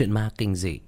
Chuyện ma kinh dị.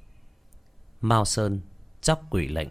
Mao Sơn Chóc quỷ lệnh.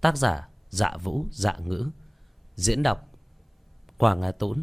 Tác giả Dạ Vũ Dạ Ngữ. Diễn đọc Quảng Nga Tốn.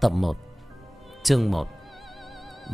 Tập 1 Chương 1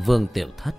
Vương Tiểu Thất.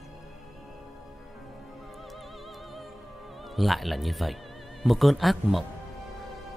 Lại là như vậy, Một cơn ác mộng.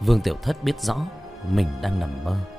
Vương Tiểu Thất biết rõ Mình đang nằm mơ.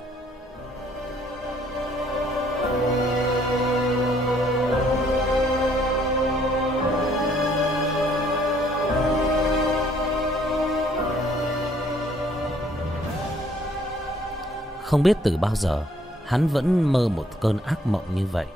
Không biết từ bao giờ Hắn vẫn mơ một cơn ác mộng như vậy.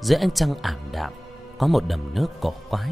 Dưới ánh trăng ảm đạm Có một đầm nước cổ quái.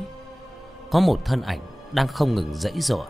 Có một thân ảnh đang không ngừng dãy dụa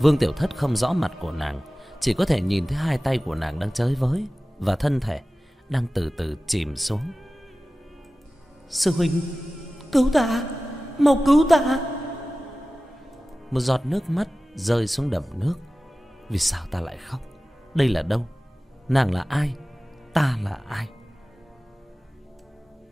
Vương Tiểu Thất không rõ mặt của nàng Chỉ có thể nhìn thấy hai tay của nàng đang chơi với Và thân thể đang từ từ chìm xuống. Sư huynh Cứu ta Mau cứu ta. Một giọt nước mắt rơi xuống đầm nước. Vì sao ta lại khóc? Đây là đâu Nàng là ai? Ta là ai?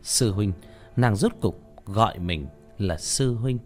Sư huynh, Nàng rốt cục gọi mình là sư huynh.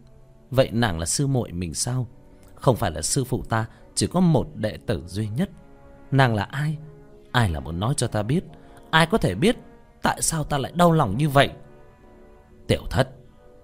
Vậy nàng là sư muội mình sao? Không phải là sư phụ ta, Chỉ có một đệ tử duy nhất. Nàng là ai? Ai là muốn nói cho ta biết? Ai có thể biết Tại sao ta lại đau lòng như vậy? Tiểu thất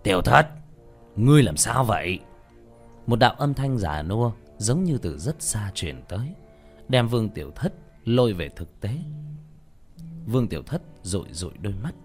Tiểu thất, Ngươi làm sao vậy? Một đạo âm thanh giả nua Giống như từ rất xa truyền tới, Đem vương tiểu thất lôi về thực tế. Vương tiểu thất rụi rụi đôi mắt.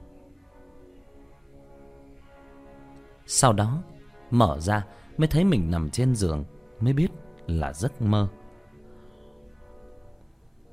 Sau đó mở ra mới thấy mình nằm trên giường mới biết là giấc mơ.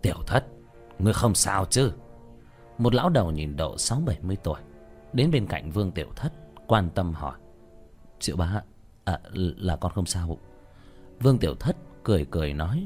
Tiểu thất ngươi không sao chứ? Một lão đầu nhìn độ sáu bảy mươi tuổi đến bên cạnh vương tiểu thất quan tâm hỏi. Triệu bá à, là con không sao. Vương tiểu thất cười cười nói.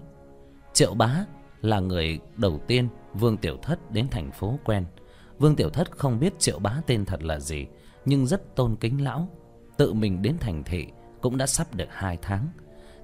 Triệu bá là người đầu tiên Vương Tiểu Thất đến thành phố quen. Vương Tiểu Thất không biết Triệu Bá tên thật là gì, nhưng rất tôn kính lão. Tự mình đến thành thị cũng đã sắp được hai tháng.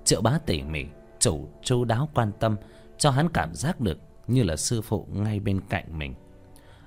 Triệu Bá tỉ mỉ, chủ chu đáo quan tâm, cho hắn cảm giác được như là sư phụ ngay bên cạnh mình.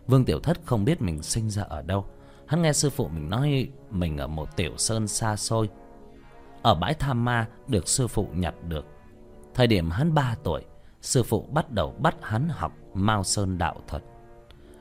Vương Tiểu Thất không biết mình sinh ra ở đâu. Hắn nghe sư phụ mình nói mình ở một tiểu sơn xa xôi. Ở bãi tham ma được sư phụ nhặt được. Thời điểm hắn ba tuổi, sư phụ bắt đầu bắt hắn học mao sơn đạo thuật.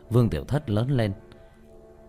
Vương tiểu thất lớn lên.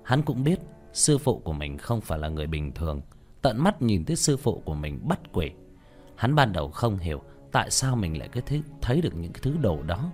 Hắn cũng biết sư phụ của mình không phải là người bình thường. Tận mắt nhìn thấy sư phụ của mình bắt quỷ. Hắn ban đầu không hiểu tại sao mình lại cái thấy, thấy được những cái thứ đồ đó.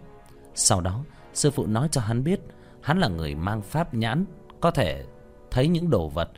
Sau đó sư phụ nói cho hắn biết hắn là người mang pháp nhãn có thể thấy những đồ vật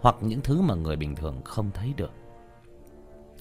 hoặc những thứ mà người bình thường không thấy được.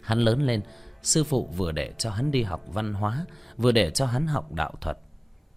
Hắn lớn lên sư phụ vừa để cho hắn đi học văn hóa vừa để cho hắn học đạo thuật.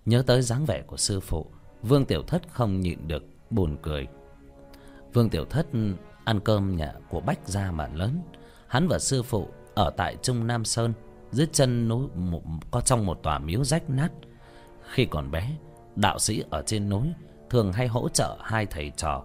Nhớ tới dáng vẻ của sư phụ vương tiểu thất không nhịn được buồn cười. Vương tiểu thất ăn cơm nhà của bách gia mà lớn. Hắn và sư phụ ở tại trung nam sơn dưới chân núi một, có trong một tòa miếu rách nát. Khi còn bé đạo sĩ ở trên núi thường hay hỗ trợ hai thầy trò.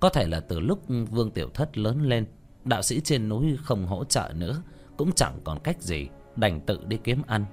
Có thể là từ lúc vương tiểu thất lớn lên đạo sĩ trên núi không hỗ trợ nữa cũng chẳng còn cách gì đành tự đi kiếm ăn.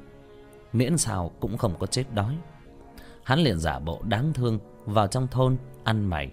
Miễn sao cũng không có chết đói. Hắn liền giả bộ đáng thương vào trong thôn ăn mày.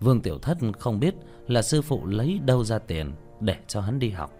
Vương tiểu thất không biết là sư phụ lấy đâu ra tiền để cho hắn đi học.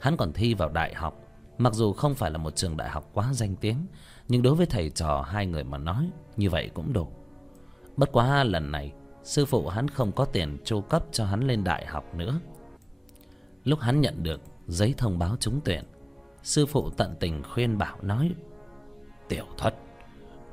Hắn còn thi vào đại học, mặc dù không phải là một trường đại học quá danh tiếng, nhưng đối với thầy trò hai người mà nói, như vậy cũng đủ. Bất quá lần này, sư phụ hắn không có tiền chu cấp cho hắn lên đại học nữa. Lúc hắn nhận được giấy thông báo trúng tuyển. Sư phụ tận tình khuyên bảo nói, tiểu thất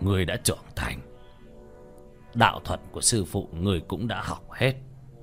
người đã trưởng thành. Đạo thuật của sư phụ người cũng đã học hết,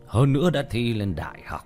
hơn nữa đã thi lên đại học.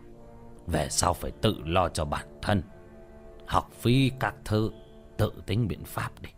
Về sau phải tự lo cho bản thân, học phí các thứ, tự tính biện pháp đi.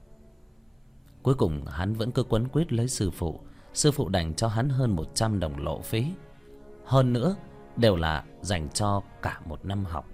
Cuối cùng, hắn vẫn cứ quấn quyết lấy sư phụ. Sư phụ đành cho hắn hơn một trăm đồng lộ phí. Hơn nữa, đều là dành cho cả một năm học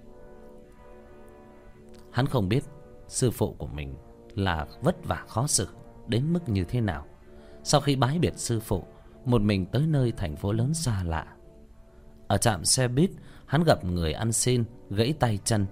hắn không biết sư phụ của mình là vất vả khó xử đến mức như thế nào. Sau khi bái biệt sư phụ, một mình tới nơi thành phố lớn xa lạ. Ở trạm xe buýt, hắn gặp người ăn xin gãy tay chân,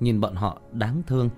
nhìn bọn họ đáng thương.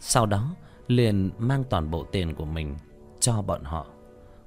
Sau đó, liền mang toàn bộ tiền của mình cho bọn họ.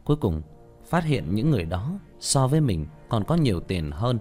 Cuối cùng, phát hiện những người đó so với mình còn có nhiều tiền hơn,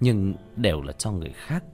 nhưng đều là cho người khác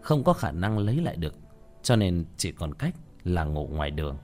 không có khả năng lấy lại được, cho nên chỉ còn cách là ngủ ngoài đường.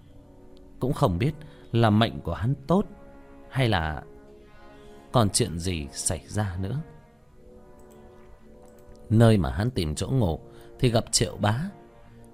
Cũng không biết là mệnh của hắn tốt hay là còn chuyện gì xảy ra nữa. Nơi mà hắn tìm chỗ ngủ thì gặp triệu bá.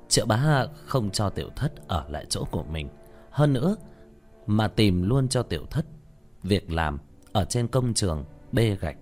Triệu bá không cho tiểu thất ở lại chỗ của mình. Hơn nữa mà tìm luôn cho tiểu thất việc làm ở trên công trường bê gạch.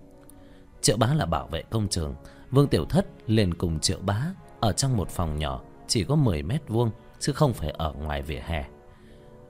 Triệu bá là bảo vệ công trường vương tiểu thất liền cùng triệu bá ở trong một phòng nhỏ, chỉ có mười mét vuông, chứ không phải ở ngoài vỉa hè.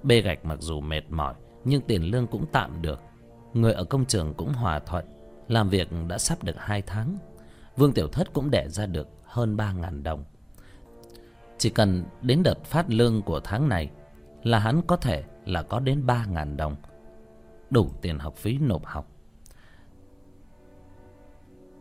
Bê gạch mặc dù mệt mỏi, nhưng tiền lương cũng tạm được. Người ở công trường cũng hòa thuận, làm việc đã sắp được hai tháng. Vương tiểu thất cũng đẻ ra được hơn ba ngàn đồng. Chỉ cần đến đợt phát lương của tháng này là hắn có thể là có đến ba ngàn đồng. Đủ tiền học phí nộp học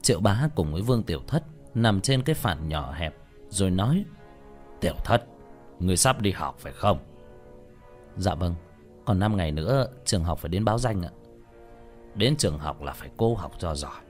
triệu bá cùng với vương tiểu thất nằm trên cái phản nhỏ hẹp, rồi nói, tiểu thất, người sắp đi học phải không? Dạ vâng còn năm ngày nữa trường học phải đến báo danh ạ. Đến trường học là phải cố học cho giỏi,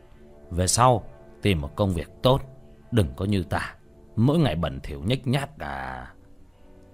về sau tìm một công việc tốt, đừng có như ta, mỗi ngày bẩn thỉu nhếch nhác à.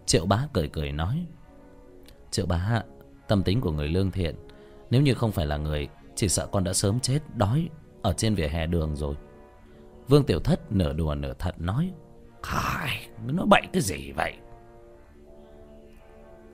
Triệu bá cười cười nói, triệu bá, tâm tính của người lương thiện, nếu như không phải là người, chỉ sợ con đã sớm chết, đói ở trên vỉa hè đường rồi. Vương tiểu thất nửa đùa nửa thật nói khai nó bậy cái gì vậy?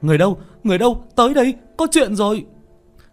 Người đâu người đâu tới đây có chuyện rồi.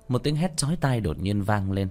Một tiếng hét chói tai đột nhiên vang lên.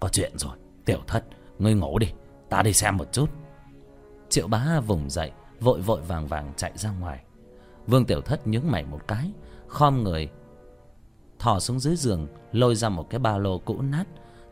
Có chuyện rồi tiểu thất ngươi ngủ đi ta đi xem một chút. Triệu bá vùng dậy vội vội vàng vàng chạy ra ngoài. Vương tiểu thất nhướng mày một cái khom người thò xuống dưới giường lôi ra một cái ba lô cũ nát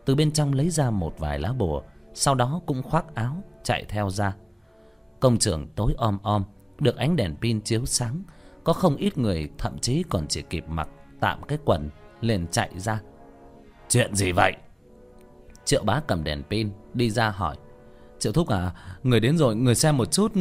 từ bên trong lấy ra một vài lá bùa, sau đó cũng khoác áo, chạy theo ra. Công trường tối om om, được ánh đèn pin chiếu sáng, có không ít người thậm chí còn chỉ kịp mặc, tạm cái quần, liền chạy ra. Chuyện gì vậy? Triệu bá cầm đèn pin, đi ra hỏi. Triệu thúc à người đến rồi, người xem một chút.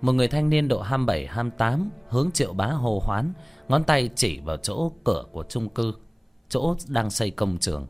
Một người thanh niên độ hai bảy, hai tám, hướng triệu bá hô hoán, ngón tay chỉ vào chỗ cửa của trung cư, chỗ đang xây công trường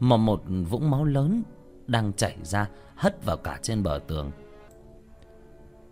mà một vũng máu lớn đang chảy ra, hất vào cả trên bờ tường.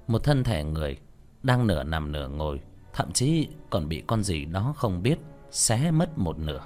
Một thân thể người đang nửa nằm nửa ngồi, thậm chí còn bị con gì đó không biết xé mất một nửa.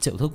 Triệu thúc,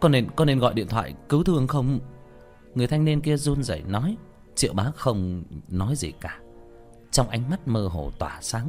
con nên con nên gọi điện thoại cứu thương không? Người thanh niên kia run rẩy nói, triệu bá không nói gì cả. Trong ánh mắt mơ hồ tỏa sáng,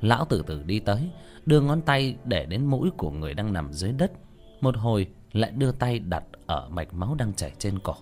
lão từ từ đi tới, đưa ngón tay để đến mũi của người đang nằm dưới đất một hồi lại đưa tay đặt ở mạch máu đang chảy trên cổ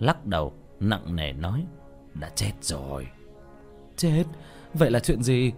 lắc đầu nặng nề nói đã chết rồi. Chết? Vậy là chuyện gì?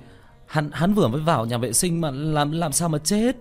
Hắn hắn vừa mới vào nhà vệ sinh mà làm làm sao mà chết?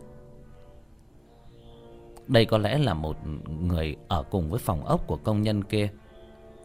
Đây có lẽ là một người ở cùng với phòng ốc của công nhân kia.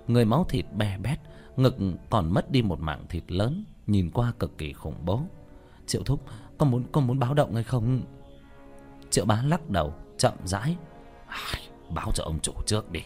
Người máu thịt bè bét ngực còn mất đi một mảng thịt lớn nhìn qua cực kỳ khủng bố. Triệu thúc con muốn con muốn báo động hay không triệu bá lắc đầu, chậm rãi. Báo cho ông chủ trước đi.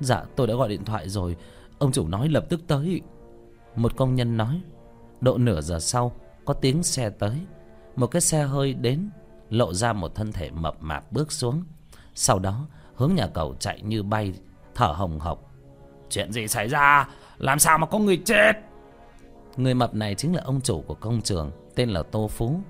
Dạ tôi đã gọi điện thoại rồi. Ông chủ nói lập tức tới. Một công nhân nói, độ nửa giờ sau, có tiếng xe tới. Một cái xe hơi đến, lộ ra một thân thể mập mạp bước xuống. Sau đó, hướng nhà cầu chạy như bay, thở hồng hộc. Chuyện gì xảy ra? Làm sao mà có người chết? Người mập này chính là ông chủ của công trường, tên là tô phú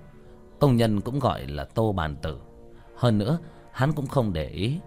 công nhân cũng gọi là tô bàn tử. Hơn nữa, hắn cũng không để ý.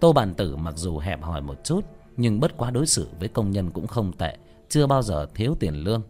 Tô bàn tử mặc dù hẹp hòi một chút, nhưng bất quá đối xử với công nhân cũng không tệ, chưa bao giờ thiếu tiền lương.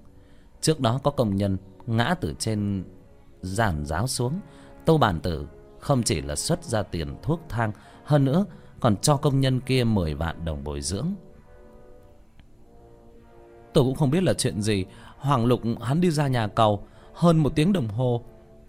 Trước đó có công nhân ngã từ trên giàn giáo xuống. Tô bàn tử không chỉ là xuất ra tiền thuốc thang, hơn nữa còn cho công nhân kia mười vạn đồng bồi dưỡng. Tôi cũng không biết là chuyện gì. Hoàng lục, hắn đi ra nhà cầu, hơn một tiếng đồng hồ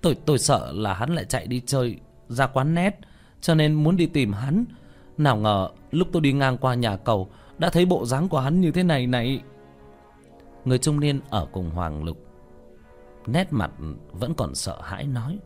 tôi tôi sợ là hắn lại chạy đi chơi ra quán nét cho nên muốn đi tìm hắn. Nào ngờ, lúc tôi đi ngang qua nhà cầu, đã thấy bộ dáng của hắn như thế này này. Người trung niên ở cùng hoàng lục, nét mặt vẫn còn sợ hãi nói,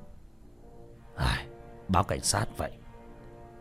ai, báo cảnh sát vậy?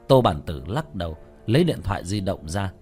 Tô bản tử lắc đầu, lấy điện thoại di động ra.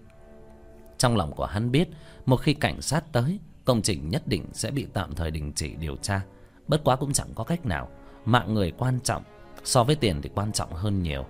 Trong lòng của hắn biết, một khi cảnh sát tới, công trình nhất định sẽ bị tạm thời đình chỉ điều tra. Bất quá cũng chẳng có cách nào mạng người quan trọng so với tiền thì quan trọng hơn nhiều.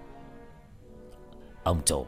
Ông chủ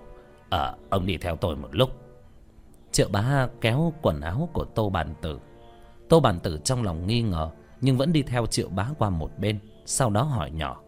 à, ông đi theo tôi một lúc. Triệu bá kéo quần áo của tô bàn tử. Tô bàn tử trong lòng nghi ngờ nhưng vẫn đi theo triệu bá qua một bên sau đó hỏi nhỏ.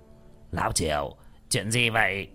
Lão triệu chuyện gì vậy?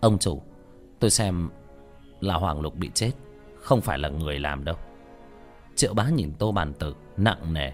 Ông chủ tôi xem là hoàng lục bị chết không phải là người làm đâu. Triệu bá nhìn tô bàn tử nặng nề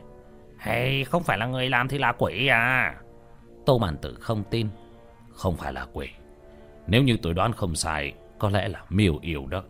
hay không phải là người làm thì là quỷ à? Tô bàn tử không tin. Không phải là quỷ. Nếu như tôi đoán không sai, có lẽ là miêu yêu đó.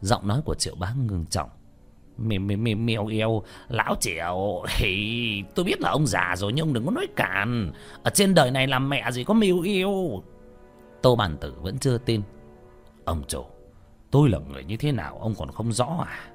Giọng nói của triệu bá ngưng trọng. Miêu miêu yêu, lão triệu thì tôi biết là ông già rồi nhưng ông đừng có nói cản ở trên đời này làm mẹ gì có miêu yêu? Tô bàn tử vẫn chưa tin. Ông chủ, tôi là người như thế nào, ông còn không rõ à?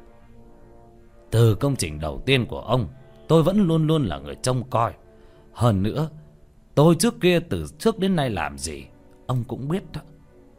Từ công trình đầu tiên của ông tôi vẫn luôn luôn là người trông coi. Hơn nữa, tôi trước kia từ trước đến nay làm gì, ông cũng biết đó.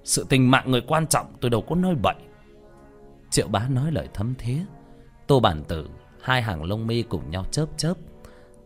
Sự tình mạng người quan trọng tôi đâu có nói bậy. Triệu bá nói lời thấm thía. Tô bản tử, hai hàng lông mi cùng nhau chớp chớp.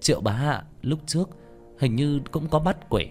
Triệu bá lúc trước hình như cũng có bắt quỷ.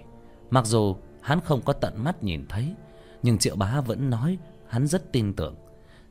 Mặc dù hắn không có tận mắt nhìn thấy, nhưng triệu bá vẫn nói hắn rất tin tưởng.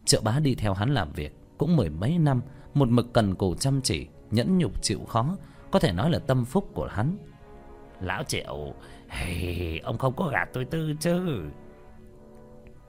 Triệu bá đi theo hắn làm việc cũng mười mấy năm, một mực cần cù chăm chỉ nhẫn nhục chịu khó có thể nói là tâm phúc của hắn. Lão triệu hey, ông không có gạt tôi tư chứ.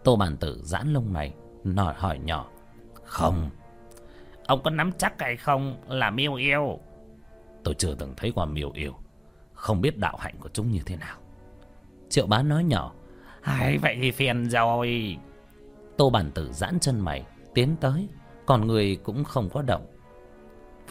Tô bản tử giãn lông mày nhỏi hỏi nhỏ. Không. Ông có nắm chắc hay không là miêu yêu? Tôi chưa từng thấy qua miêu yêu. Không biết đạo hạnh của chúng như thế nào. Triệu bá nói nhỏ. Hay vậy thì phiền rồi. Tô bản tử giãn chân mày tiến tới. Còn người cũng không có động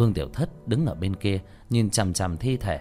vương tiểu thất đứng ở bên kia, nhìn chằm chằm thi thể.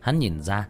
Hắn nhìn ra,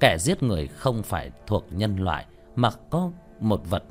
kẻ giết người không phải thuộc nhân loại, mà có một vật,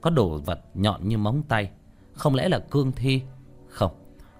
có đồ vật nhọn như móng tay. Không lẽ là cương thi? Không,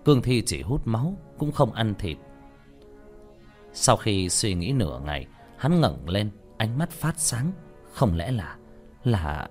cương thi chỉ hút máu, cũng không ăn thịt. Sau khi suy nghĩ nửa ngày, hắn ngẩng lên, ánh mắt phát sáng. Không lẽ là là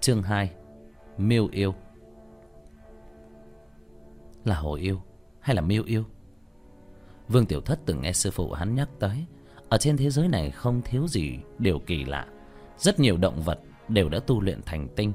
chương hai, miêu yêu? Là hồ yêu hay là miêu yêu? Vương tiểu thất từng nghe sư phụ hắn nhắc tới, ở trên thế giới này không thiếu gì điều kỳ lạ. Rất nhiều động vật đều đã tu luyện thành tinh.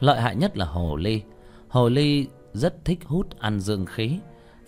Lợi hại nhất là hồ ly. Hồ ly rất thích hút ăn dương khí.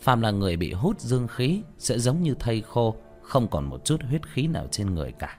Phàm là người bị hút dương khí sẽ giống như thây khô, không còn một chút huyết khí nào trên người cả.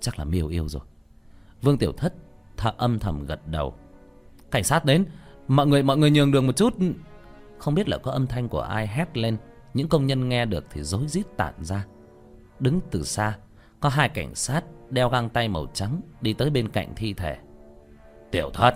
Chắc là miêu yêu rồi. Vương tiểu thất thở âm thầm gật đầu. Cảnh sát đến, mọi người mọi người nhường đường một chút không biết là có âm thanh của ai hét lên, những công nhân nghe được thì rối rít tản ra. Đứng từ xa, có hai cảnh sát đeo găng tay màu trắng đi tới bên cạnh thi thể. Tiểu thất,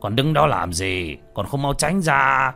còn đứng đó làm gì? Còn không mau tránh ra.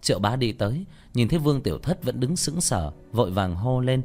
Triệu bá đi tới, nhìn thấy vương tiểu thất vẫn đứng sững sờ, vội vàng hô lên.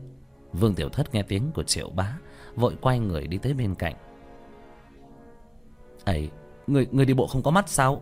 Vương tiểu thất nghe tiếng của triệu bá, vội quay người đi tới bên cạnh. Ấy người người đi bộ không có mắt sao?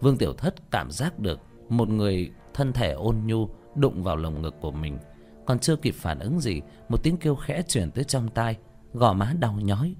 Vương tiểu thất cảm giác được một người thân thể ôn nhu đụng vào lồng ngực của mình. Còn chưa kịp phản ứng gì, một tiếng kêu khẽ truyền tới trong tai, gò má đau nhói.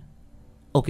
Ok,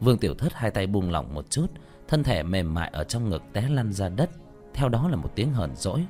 vương tiểu thất hai tay buông lỏng một chút, thân thể mềm mại ở trong ngực té lăn ra đất. Theo đó là một tiếng hờn dỗi.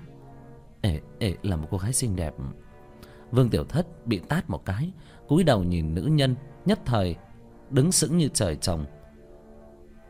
Ê ê, là một cô gái xinh đẹp. Vương tiểu thất bị tát một cái, cúi đầu nhìn nữ nhân, nhất thời đứng sững như trời trồng.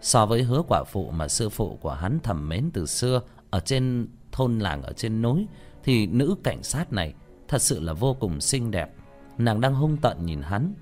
So với hứa quả phụ mà sư phụ của hắn thầm mến từ xưa ở trên thôn làng, ở trên núi, thì nữ cảnh sát này thật sự là vô cùng xinh đẹp. Nàng đang hung tợn nhìn hắn.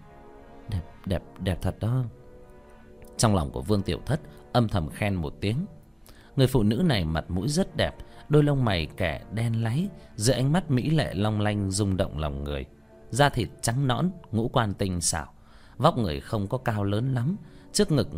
Đẹp đẹp đẹp thật đó. Trong lòng của vương tiểu thất âm thầm khen một tiếng. Người phụ nữ này mặt mũi rất đẹp, đôi lông mày kẻ đen láy, dưới ánh mắt mỹ lệ long lanh rung động lòng người. Da thịt trắng nõn, ngũ quan tinh xảo, vóc người không có cao lớn lắm, trước ngực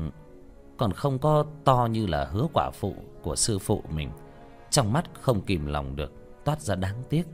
còn không có to như là hứa quả phụ của sư phụ mình trong mắt không kìm lòng được toát ra đáng tiếc.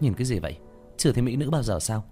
Nhìn cái gì vậy? Chưa thấy mỹ nữ bao giờ sao?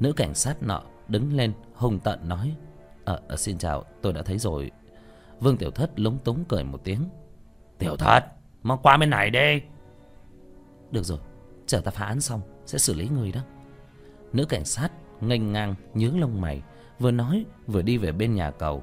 Nữ cảnh sát nọ đứng lên hung tợn nói ờ à, xin chào tôi đã thấy rồi. Vương tiểu thất lúng túng cười một tiếng. Tiểu thất mau qua bên này đi. Được rồi chờ ta phá án xong sẽ xử lý người đó. Nữ cảnh sát nghênh ngang nhướng lông mày vừa nói vừa đi về bên nhà cầu.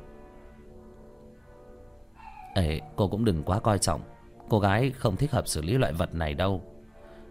Ê cô cũng đừng quá coi trọng cô gái không thích hợp xử lý loại vật này đâu.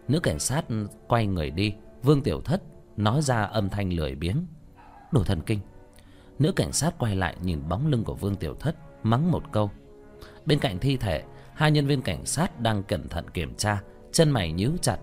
Nữ cảnh sát quay người đi. Vương tiểu thất nói ra âm thanh lười biếng. Đồ thần kinh. Nữ cảnh sát quay lại nhìn bóng lưng của vương tiểu thất, mắng một câu. Bên cạnh thi thể, hai nhân viên cảnh sát đang cẩn thận kiểm tra, chân mày nhíu chặt.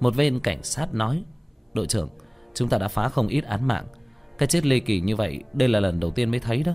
Một viên cảnh sát nói, đội trưởng, chúng ta đã phá không ít án mạng. Cái chết lê kỳ như vậy, đây là lần đầu tiên mới thấy đó.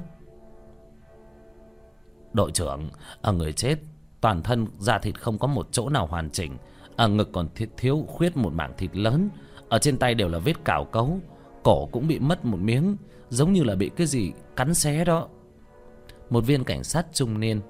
Đội trưởng ở người chết toàn thân da thịt không có một chỗ nào hoàn chỉnh ở ngực còn thiếu khuyết một mảng thịt lớn ở trên tay đều là vết cào cấu cổ cũng bị mất một miếng giống như là bị cái gì cắn xé đó. Một viên cảnh sát trung niên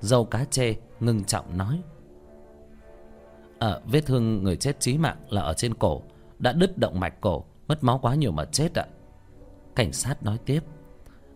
dâu cá chê ngưng trọng nói à, vết thương người chết chí mạng là ở trên cổ đã đứt động mạch cổ mất máu quá nhiều mà chết ạ. Cảnh sát nói tiếp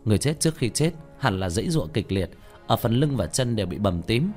người chết trước khi chết hẳn là dãy ruộng kịch liệt ở phần lưng và chân đều bị bầm tím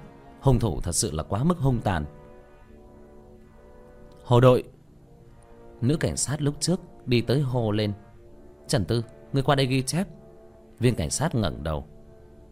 hung thủ thật sự là quá mức hung tàn. Hồ đội. Nữ cảnh sát lúc trước đi tới hô lên. Trần tư, người qua đây ghi chép. Viên cảnh sát ngẩng đầu.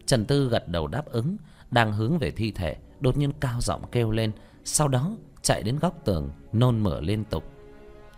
Trần tư gật đầu đáp ứng, đang hướng về thi thể, đột nhiên cao giọng kêu lên. Sau đó chạy đến góc tường, nôn mửa liên tục.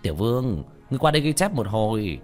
Tiểu vương, người qua đây ghi chép một hồi.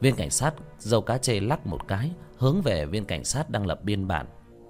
Viên cảnh sát dâu cá chê lắc một cái, hướng về viên cảnh sát đang lập biên bản.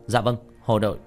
Dạ vâng hồ đội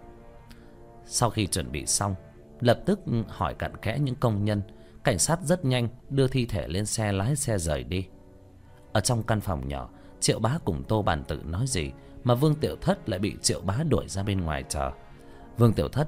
sau khi chuẩn bị xong lập tức hỏi cặn kẽ những công nhân. Cảnh sát rất nhanh đưa thi thể lên xe lái xe rời đi. Ở trong căn phòng nhỏ triệu bá cùng tô bàn tử nói gì mà vương tiểu thất lại bị triệu bá đuổi ra bên ngoài chờ. Vương tiểu thất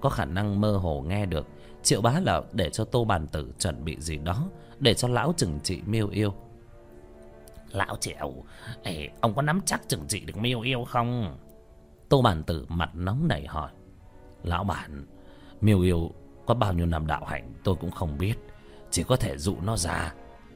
có khả năng mơ hồ nghe được. Triệu bá là để cho tô bàn tử chuẩn bị gì đó để cho lão trừng trị miêu yêu. Lão triệu ê, ông có nắm chắc trừng trị được miêu yêu không? Tô bàn tử mặt nóng nảy hỏi lão bản miêu yêu có bao nhiêu năm đạo hạnh tôi cũng không biết. Chỉ có thể dụ nó ra.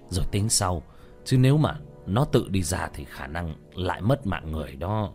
Rồi tính sau chứ nếu mà nó tự đi ra thì khả năng lại mất mạng người đó.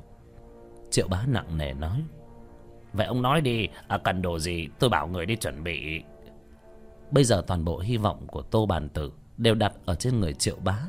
Triệu bá nặng nề nói vậy ông nói đi à, cần đồ gì tôi bảo người đi chuẩn bị. Bây giờ toàn bộ hy vọng của tô bàn tử đều đặt ở trên người triệu bá.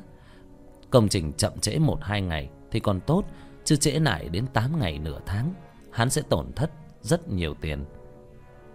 Công trình chậm trễ một hai ngày thì còn tốt chứ trễ nải đến tám ngày nửa tháng hắn sẽ tổn thất rất nhiều tiền.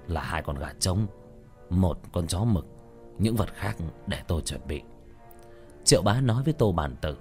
Là hai con gà trống, một con chó mực, những vật khác để tôi chuẩn bị. Triệu bá nói với tô bản tử,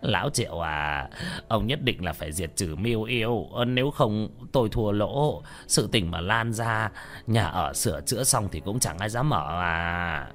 lão triệu à ông nhất định là phải diệt trừ miêu yêu. Ờ, nếu không, tôi thua lỗ. Sự tình mà lan ra, nhà ở sửa chữa xong thì cũng chẳng ai dám mở à.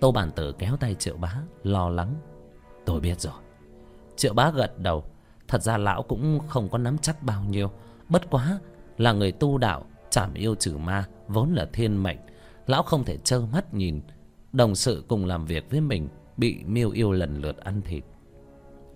Tô bản tử kéo tay triệu bá, lo lắng. Tôi biết rồi. Triệu bá gật đầu. Thật ra lão cũng không có nắm chắc bao nhiêu. Bất quá là người tu đạo chảm yêu trừ ma vốn là thiên mệnh. Lão không thể trơ mắt nhìn đồng sự cùng làm việc với mình bị miêu yêu lần lượt ăn thịt.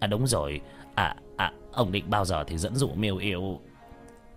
À đúng rồi. À à ông định bao giờ thì dẫn dụ miêu yêu.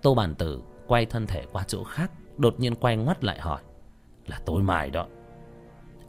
Tô bản tử quay thân thể qua chỗ khác đột nhiên quay ngoắt lại hỏi. Là tối mai đó.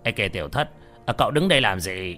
Ê kìa tiểu thất. À, cậu đứng đây làm gì?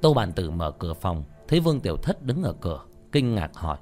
Tô bản tử mở cửa phòng thấy vương tiểu thất đứng ở cửa kinh ngạc hỏi.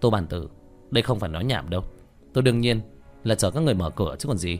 Tô bản tử đây không phải nói nhảm đâu. Tôi đương nhiên là chờ các người mở cửa chứ còn gì.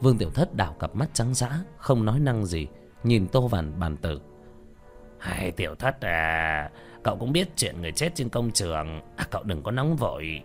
Vương tiểu thất đảo cặp mắt trắng dã không nói năng gì nhìn tô vàn bàn tử. Hai tiểu thất à cậu cũng biết chuyện người chết trên công trường. À, cậu đừng có nóng vội.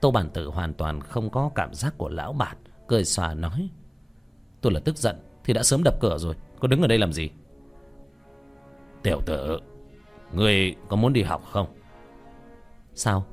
Tô bản tử hoàn toàn không có cảm giác của lão bạt cười xòa nói. Tôi là tức giận thì đã sớm đập cửa rồi có đứng ở đây làm gì? Tiểu tử người có muốn đi học không? Sao?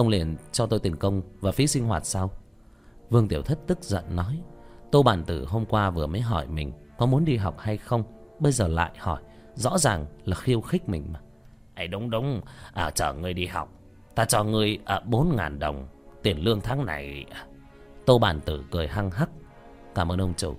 Ông liền cho tôi tiền công và phí sinh hoạt sao? Vương tiểu thất tức giận nói tô bản tử hôm qua vừa mới hỏi mình có muốn đi học hay không bây giờ lại hỏi rõ ràng là khiêu khích mình mà. Ấy đúng đúng. À, chờ ngươi đi học. Ta cho ngươi à, bốn ngàn đồng tiền lương tháng này. Tô bản tử cười hăng hắc. Cảm ơn ông chủ.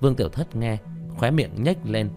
Vương tiểu thất nghe khóe miệng nhếch lên.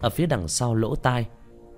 Ở phía đằng sau lỗ tai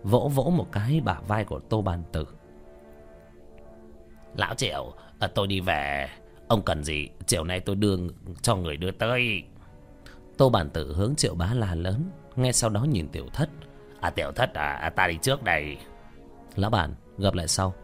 vỗ vỗ một cái bả vai của tô bản tử lão triệu à, ờ, tôi đi về. Ông cần gì chiều nay tôi đưa cho người đưa tới. Tô bản tử hướng triệu bá la lớn nghe sau đó nhìn tiểu thất. À tiểu thất à, à ta đi trước đây. Lão bản gặp lại sau.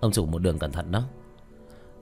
Ông chủ một đường cẩn thận đó.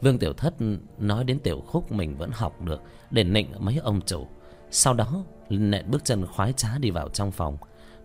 Vương tiểu thất nói đến tiểu khúc mình vẫn học được để nịnh mấy ông chủ. Sau đó nện bước chân khoái trá đi vào trong phòng.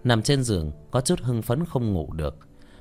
Nằm trên giường có chút hưng phấn không ngủ được.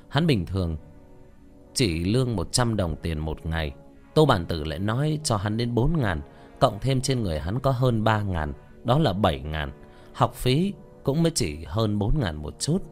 Hắn bình thường chỉ lương một trăm đồng tiền một ngày. Tô bản tử lại nói cho hắn đến bốn ngàn, cộng thêm trên người hắn có hơn ba ngàn, đó là bảy ngàn. Học phí cũng mới chỉ hơn bốn ngàn một chút.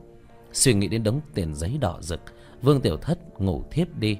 Suy nghĩ đến đống tiền giấy đỏ rực, vương tiểu thất ngủ thiếp đi.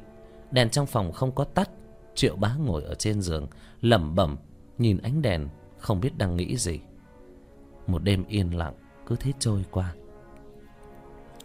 Đèn trong phòng không có tắt, triệu bá ngồi ở trên giường, lẩm bẩm, nhìn ánh đèn, không biết đang nghĩ gì. Một đêm yên lặng, cứ thế trôi qua.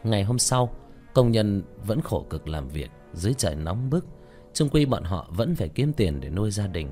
Ngày hôm sau, công nhân vẫn khổ cực làm việc dưới trời nóng bức chung quy bọn họ vẫn phải kiếm tiền để nuôi gia đình.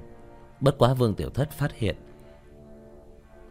Bất quá vương tiểu thất phát hiện,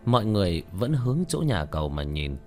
mọi người vẫn hướng chỗ nhà cầu mà nhìn.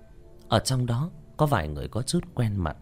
Ở trong đó, có vài người có chút quen mặt.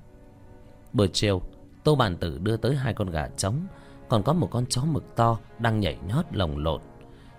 Buổi chiều, tô bàn tử đưa tới hai con gà trống, còn có một con chó mực to đang nhảy nhót lồng lộn.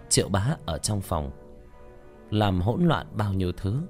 Triệu bá ở trong phòng, làm hỗn loạn bao nhiêu thứ.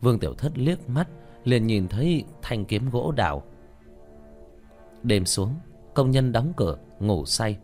Vương tiểu thất liếc mắt, liền nhìn thấy thanh kiếm gỗ đào đêm xuống, công nhân đóng cửa, ngủ say.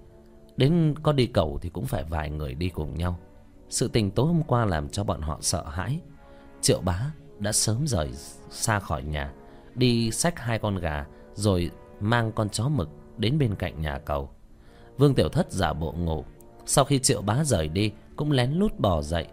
Đến có đi cầu thì cũng phải vài người đi cùng nhau. Sự tình tối hôm qua làm cho bọn họ sợ hãi. Triệu bá đã sớm rời xa khỏi nhà, đi xách hai con gà rồi mang con chó mực đến bên cạnh nhà cầu. Vương tiểu thất giả bộ ngủ. Sau khi triệu bá rời đi, cũng lén lút bò dậy,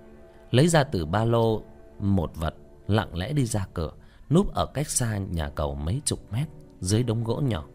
lấy ra từ ba lô một vật, lặng lẽ đi ra cửa, núp ở cách xa nhà cầu mấy chục mét dưới đống gỗ nhỏ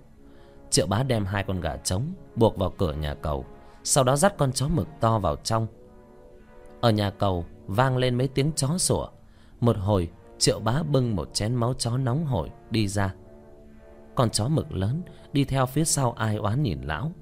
triệu bá đem hai con gà trống buộc vào cửa nhà cầu, sau đó dắt con chó mực to vào trong. Ở nhà cầu vang lên mấy tiếng chó sủa. Một hồi, triệu bá bưng một chén máu chó nóng hổi đi ra. Con chó mực lớn đi theo phía sau ai oán nhìn lão.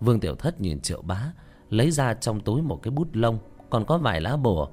Vương tiểu thất nhìn triệu bá, lấy ra trong túi một cái bút lông, còn có vài lá bùa.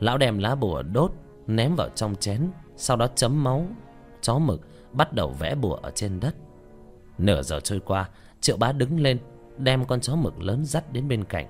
Lão đem lá bùa đốt, ném vào trong chén, sau đó chấm máu, chó mực bắt đầu vẽ bùa ở trên đất nửa giờ trôi qua, triệu bá đứng lên, đem con chó mực lớn dắt đến bên cạnh.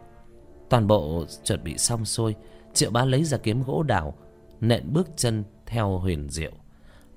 Toàn bộ chuẩn bị xong xuôi, triệu bá lấy ra kiếm gỗ đào, nện bước chân theo huyền diệu.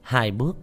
Hai bước,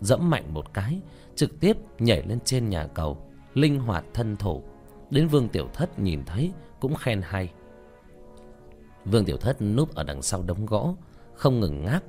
dẫm mạnh một cái, trực tiếp nhảy lên trên nhà cầu, linh hoạt thân thủ. Đến vương tiểu thất nhìn thấy cũng khen hay. Vương tiểu thất núp ở đằng sau đống gỗ, không ngừng ngáp.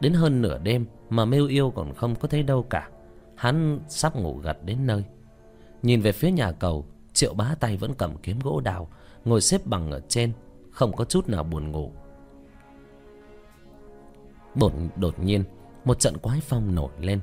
Đến hơn nửa đêm mà mêu yêu còn không có thấy đâu cả hắn sắp ngủ gật đến nơi. Nhìn về phía nhà cầu, triệu bá tay vẫn cầm kiếm gỗ đào, ngồi xếp bằng ở trên, không có chút nào buồn ngủ. Bột đột nhiên, một trận quái phong nổi lên.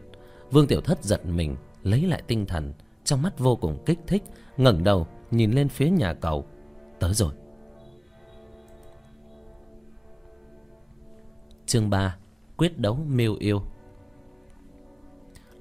Vương tiểu thất giật mình, lấy lại tinh thần, trong mắt vô cùng kích thích, ngẩng đầu, nhìn lên phía nhà cầu. Tới rồi. Chương ba, quyết đấu miêu yêu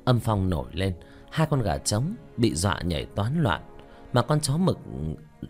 âm phong nổi lên. Hai con gà trống bị dọa nhảy toán loạn. Mà con chó mực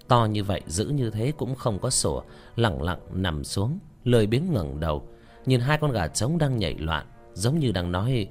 to như vậy, giữ như thế cũng không có sủa. Lẳng lặng nằm xuống, lười biếng ngẩng đầu. Nhìn hai con gà trống đang nhảy loạn, giống như đang nói,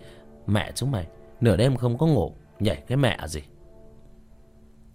mẹ chúng mày, nửa đêm không có ngủ, nhảy cái mẹ à gì?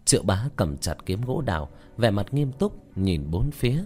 Triệu bá cầm chặt kiếm gỗ đào, vẻ mặt nghiêm túc nhìn bốn phía.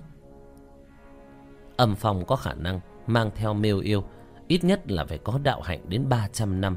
Âm phong có khả năng mang theo miêu yêu, ít nhất là phải có đạo hạnh đến ba trăm năm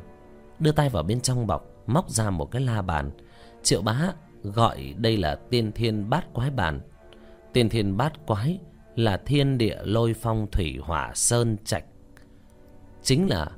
đưa tay vào bên trong bọc, móc ra một cái la bàn. Triệu bá gọi đây là tiên thiên bát quái bàn. Tiên thiên bát quái là thiên địa lôi phong thủy hỏa sơn trạch. Chính là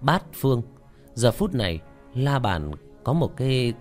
bát phương. Giờ phút này, la bàn có một cái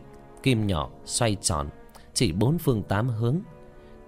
kim nhỏ xoay tròn, chỉ bốn phương tám hướng.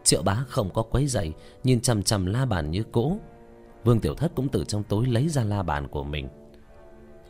Triệu bá không có quấy giày nhìn chằm chằm la bàn như cũ. Vương tiểu thất cũng từ trong tối lấy ra la bàn của mình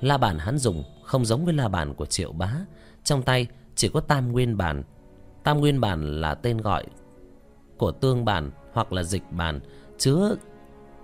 la bàn hắn dùng không giống với la bàn của triệu bá. Trong tay chỉ có tam nguyên bàn. Tam nguyên bàn là tên gọi của tương bàn hoặc là dịch bàn, chứa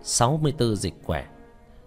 sáu mươi 64 dịch quẻ.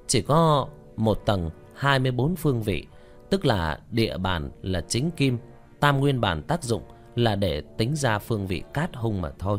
Chỉ có một tầng hai mươi bốn phương vị, tức là địa bàn là chính kim. Tam nguyên bàn tác dụng là để tính ra phương vị cát hung mà thôi.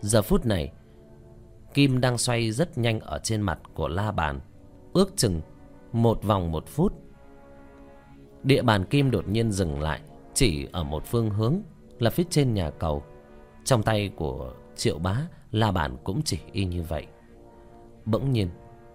Giờ phút này, kim đang xoay rất nhanh ở trên mặt của la bàn, ước chừng một vòng một phút. Địa bàn kim đột nhiên dừng lại, chỉ ở một phương hướng là phía trên nhà cầu. Trong tay của triệu bá, la bàn cũng chỉ y như vậy. Bỗng nhiên,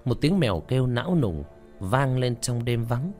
một tiếng mèo kêu não nùng vang lên trong đêm vắng.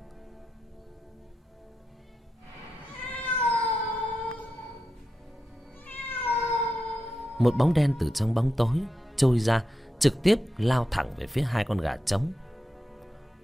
Một bóng đen từ trong bóng tối trôi ra, trực tiếp lao thẳng về phía hai con gà trống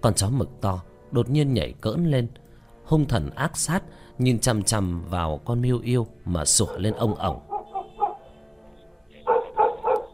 con chó mực to đột nhiên nhảy cỡn lên. Hung thần ác sát nhìn chằm chằm vào con miêu yêu mà sủa lên ông ổng.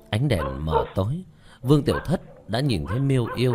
Ánh đèn mờ tối, vương tiểu thất đã nhìn thấy miêu yêu.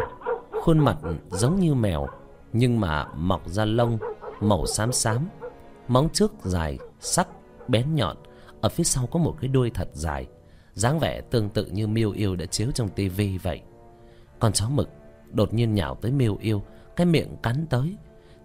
Khuôn mặt giống như mèo, nhưng mà mọc ra lông màu xám xám. Móng trước dài sắc bén nhọn. Ở phía sau có một cái đuôi thật dài, dáng vẻ tương tự như miêu yêu đã chiếu trong tivi vậy. Con chó mực đột nhiên nhào tới miêu yêu cái miệng cắn tới.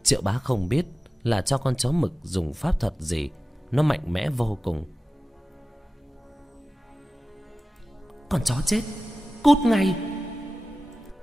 Triệu bá không biết là cho con chó mực dùng pháp thuật gì nó mạnh mẽ vô cùng. Con chó chết cút ngay.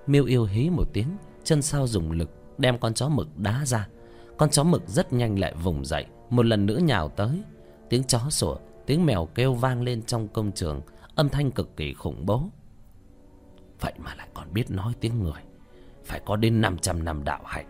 Miêu yêu hí một tiếng chân sau dùng lực đem con chó mực đá ra. Con chó mực rất nhanh lại vùng dậy một lần nữa nhào tới. Tiếng chó sủa tiếng mèo kêu vang lên trong công trường âm thanh cực kỳ khủng bố. Vậy mà lại còn biết nói tiếng người phải có đến năm trăm năm đạo hạnh.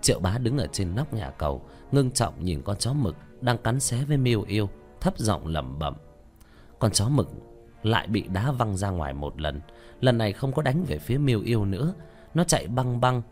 Triệu bá đứng ở trên nóc nhà cầu, ngưng trọng nhìn con chó mực đang cắn xé với miêu yêu, thấp giọng lẩm bẩm. Con chó mực lại bị đá văng ra ngoài một lần lần này không có đánh về phía miêu yêu nữa. Nó chạy băng băng,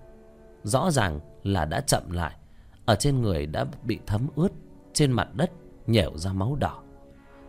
rõ ràng là đã chậm lại. Ở trên người đã bị thấm ướt, trên mặt đất nhẻo ra máu đỏ.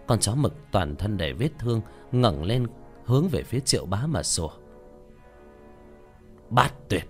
Con chó mực toàn thân đầy vết thương, ngẩng lên hướng về phía triệu bá mà sủa bát tuyệt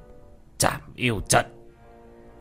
chạm yêu trận.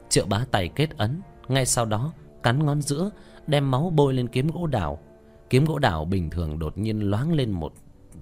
Triệu bá tay kết ấn ngay sau đó cắn ngón giữa đem máu bôi lên kiếm gỗ đào. Kiếm gỗ đào bình thường đột nhiên loáng lên một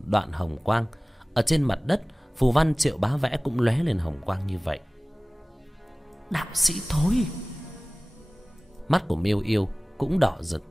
đoạn hồng quang. Ở trên mặt đất phù văn triệu bá vẽ cũng lóe lên hồng quang như vậy. Đạo sĩ thối. Mắt của miêu yêu cũng đỏ rực.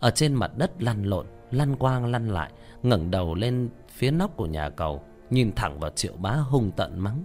Ở trên mặt đất lăn lộn lăn quang lăn lại ngẩng đầu lên phía nóc của nhà cầu nhìn thẳng vào triệu bá hung tận mắng.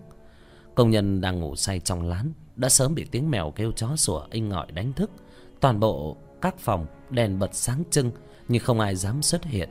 Công nhân đang ngủ say trong lán, đã sớm bị tiếng mèo kêu chó sủa inh ngọi đánh thức. Toàn bộ các phòng đèn bật sáng trưng, nhưng không ai dám xuất hiện.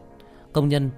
Công nhân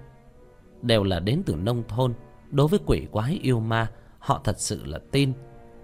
đều là đến từ nông thôn. Đối với quỷ quái yêu ma, họ thật sự là tin,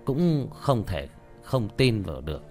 cũng không thể không tin vào được.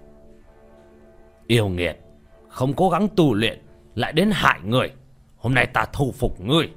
Yêu nghiệt, không cố gắng tu luyện, lại đến hại người. Hôm nay ta thu phục ngươi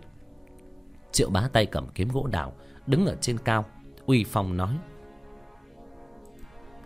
triệu bá tay cầm kiếm gỗ đào, đứng ở trên cao, uy phong nói.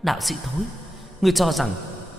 Đạo sĩ thối, ngươi cho rằng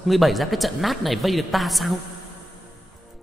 ngươi bày ra cái trận nát này vây được ta sao?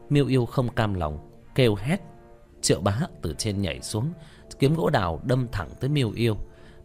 Miêu yêu không cam lòng, kêu hét. Triệu bá từ trên nhảy xuống, kiếm gỗ đào đâm thẳng tới miêu yêu.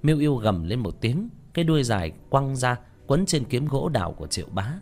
Miêu yêu gầm lên một tiếng, cái đuôi dài quăng ra, quấn trên kiếm gỗ đào của triệu bá.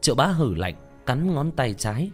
Triệu bá hử lạnh, cắn ngón tay trái,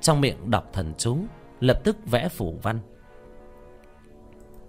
trong miệng đọc thần chú, lập tức vẽ phủ văn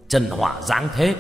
chân hỏa giáng thế,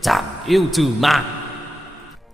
chảm yêu trừ ma.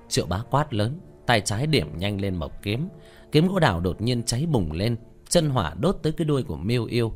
Triệu bá quát lớn, tay trái điểm nhanh lên mộc kiếm. Kiếm gỗ đào đột nhiên cháy bùng lên. Chân hỏa đốt tới cái đuôi của miêu yêu.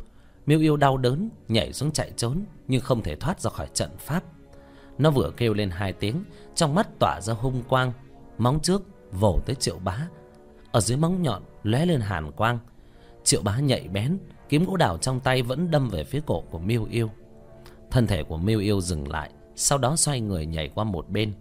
Miêu yêu đau đớn, nhảy xuống chạy trốn, nhưng không thể thoát ra khỏi trận pháp. Nó vừa kêu lên hai tiếng, trong mắt tỏa ra hung quang. Móng trước vồ tới triệu bá. Ở dưới móng nhọn lóe lên hàn quang. Triệu bá nhạy bén, kiếm gỗ đào trong tay vẫn đâm về phía cổ của miêu yêu thân thể của miêu yêu dừng lại sau đó xoay người nhảy qua một bên.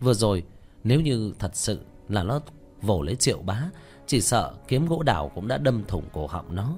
Vừa rồi nếu như thật sự là nó vồ lấy triệu bá chỉ sợ kiếm gỗ đào cũng đã đâm thủng cổ họng nó.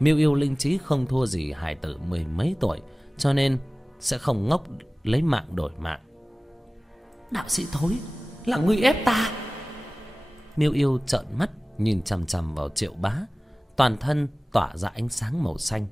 Miêu yêu linh trí không thua gì hài tử mười mấy tuổi cho nên sẽ không ngốc lấy mạng đổi mạng. Đạo sĩ thối là ngươi ép ta. Miêu yêu trợn mắt nhìn chằm chằm vào triệu bá. Toàn thân tỏa ra ánh sáng màu xanh.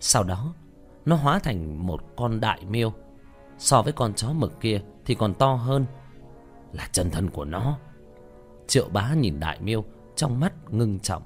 Sau đó nó hóa thành một con đại miêu. So với con chó mực kia thì còn to hơn. Là chân thân của nó. Triệu bá nhìn đại miêu, trong mắt ngưng trọng.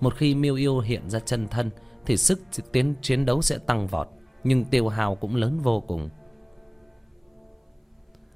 Một khi miêu yêu hiện ra chân thân, thì sức tiến, chiến đấu sẽ tăng vọt, nhưng tiêu hao cũng lớn vô cùng.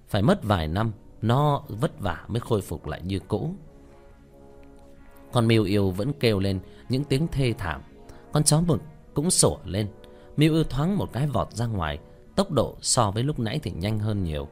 Phải mất vài năm, nó vất vả mới khôi phục lại như cũ. Con miêu yêu vẫn kêu lên những tiếng thê thảm. Con chó mực cũng sủa lên miêu yêu thoáng một cái vọt ra ngoài, tốc độ so với lúc nãy thì nhanh hơn nhiều.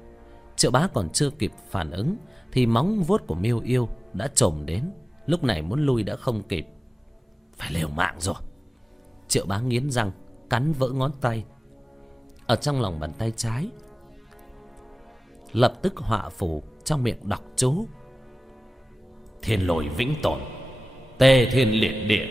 Triệu bá còn chưa kịp phản ứng thì móng vuốt của miêu yêu đã trồm đến, lúc này muốn lui đã không kịp. Phải liều mạng rồi. Triệu bá nghiến răng, cắn vỡ ngón tay. Ở trong lòng bàn tay trái, lập tức họa phù trong miệng đọc chú. Thiên lôi vĩnh tồn, tê thiên liệt địa,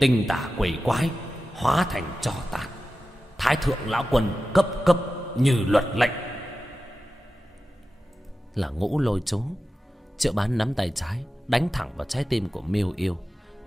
tinh tả quỷ quái, hóa thành trò tàn thái thượng lão quân cấp cấp như luật lệnh. Là ngũ lôi chú, triệu bán nắm tay trái, đánh thẳng vào trái tim của miêu yêu.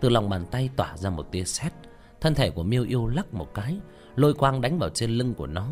Từ lòng bàn tay tỏa ra một tia sét, thân thể của miêu yêu lắc một cái, lôi quang đánh vào trên lưng của nó.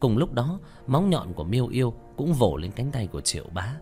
Cùng lúc đó móng nhọn của miêu yêu cũng vồ lên cánh tay của triệu bá.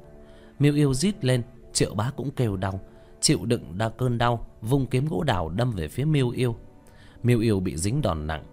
Miêu yêu rít lên, triệu bá cũng kêu đau. Chịu đựng đa cơn đau, vung kiếm gỗ đào đâm về phía miêu yêu. Miêu yêu bị dính đòn nặng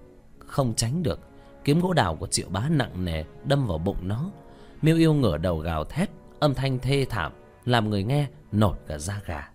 không tránh được. Kiếm gỗ đào của triệu bá nặng nề, đâm vào bụng nó. Miêu yêu ngửa đầu gào thét, âm thanh thê thảm, làm người nghe nổi cả da gà.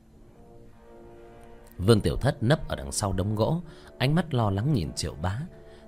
Vương tiểu thất nấp ở đằng sau đống gỗ, ánh mắt lo lắng nhìn triệu bá.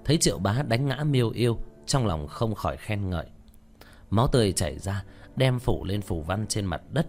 Thấy triệu bá đánh ngã miêu yêu, trong lòng không khỏi khen ngợi. Máu tươi chảy ra, đem phủ lên phủ văn trên mặt đất.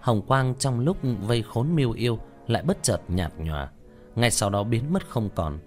Hồng quang trong lúc vây khốn miêu yêu lại bất chợt nhạt nhòa. Ngay sau đó biến mất không còn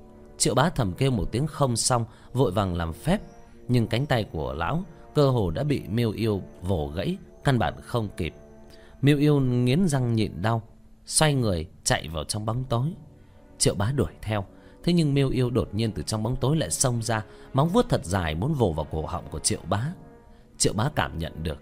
triệu bá thầm kêu một tiếng không xong, vội vàng làm phép. Nhưng cánh tay của lão cơ hồ đã bị miêu yêu vồ gãy, căn bản không kịp. Miêu yêu nghiến răng nhịn đau, xoay người chạy vào trong bóng tối. Triệu bá đuổi theo, thế nhưng miêu yêu đột nhiên từ trong bóng tối lại xông ra, móng vuốt thật dài muốn vồ vào cổ họng của triệu bá. Triệu bá cảm nhận được,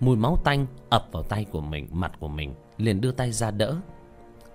mùi máu tanh ập vào tay của mình, mặt của mình, liền đưa tay ra đỡ.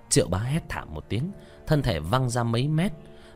Triệu bá hét thảm một tiếng, thân thể văng ra mấy mét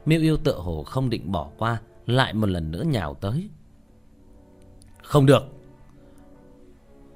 miêu yêu tựa hồ không định bỏ qua, lại một lần nữa nhào tới. Không được.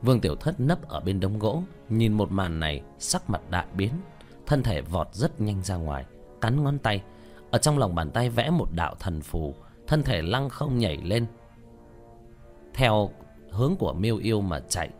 Vương tiểu thất nấp ở bên đống gỗ, nhìn một màn này, sắc mặt đại biến. Thân thể vọt rất nhanh ra ngoài, cắn ngón tay. Ở trong lòng bàn tay vẽ một đạo thần phù, thân thể lăng không nhảy lên. Theo hướng của miêu yêu mà chạy,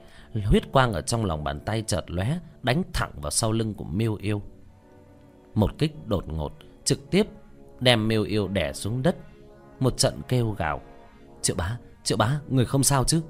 huyết quang ở trong lòng bàn tay chợt lóe, đánh thẳng vào sau lưng của miêu yêu. Một kích đột ngột, trực tiếp đem miêu yêu đè xuống đất. Một trận kêu gào. Triệu bá triệu bá người không sao chứ?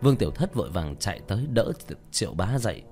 Vương tiểu thất vội vàng chạy tới đỡ triệu bá dậy.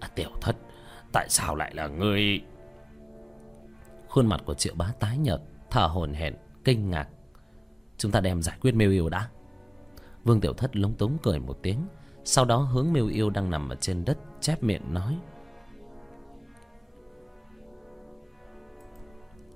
À, tiểu thất tại sao lại là ngươi khuôn mặt của triệu bá tái nhợt thở hổn hển kinh ngạc. Chúng ta đem giải quyết miêu yêu đã. Vương tiểu thất lúng túng cười một tiếng sau đó hướng miêu yêu đang nằm ở trên đất chép miệng nói.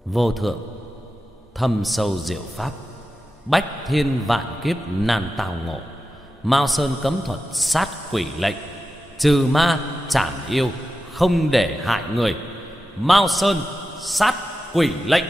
Vô thượng, thâm sâu diệu pháp, bách thiên vạn kiếp nan tào ngộ, mao sơn cấm thuật sát quỷ lệnh, trừ ma chảm yêu, không để hại người, mao sơn sát quỷ lệnh.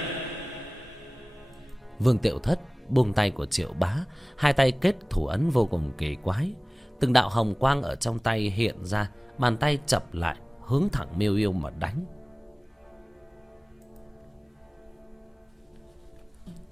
Vương tiểu thất buông tay của triệu bá, hai tay kết thủ ấn vô cùng kỳ quái. Từng đạo hồng quang ở trong tay hiện ra, bàn tay chập lại, hướng thẳng miêu yêu mà đánh.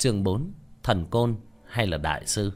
Chương bốn, thần côn hay là đại sư?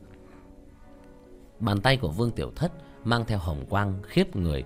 Bàn tay của vương tiểu thất mang theo hồng quang khiếp người,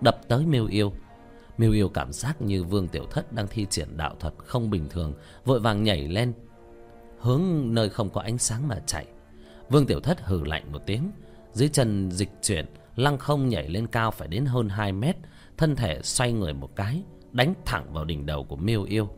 đập tới miêu yêu. Miêu yêu cảm giác như vương tiểu thất đang thi triển đạo thuật không bình thường, vội vàng nhảy lên, hướng nơi không có ánh sáng mà chạy. Vương tiểu thất hừ lạnh một tiếng, dưới chân dịch chuyển, lăng không nhảy lên cao phải đến hơn hai mét, thân thể xoay người một cái, đánh thẳng vào đỉnh đầu của miêu yêu.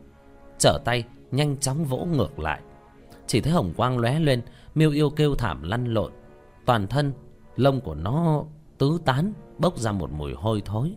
Trở tay, nhanh chóng vỗ ngược lại chỉ thấy hồng quang lóe lên, miêu yêu kêu thảm lăn lộn. Toàn thân, lông của nó tứ tán, bốc ra một mùi hôi thối.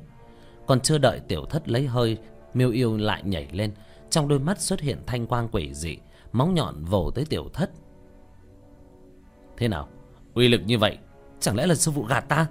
Còn chưa đợi tiểu thất lấy hơi, miêu yêu lại nhảy lên. Trong đôi mắt xuất hiện thanh quang quỷ dị móng nhọn vồ tới tiểu thất. Thế nào? Uy lực như vậy, chẳng lẽ là sư phụ gạt ta?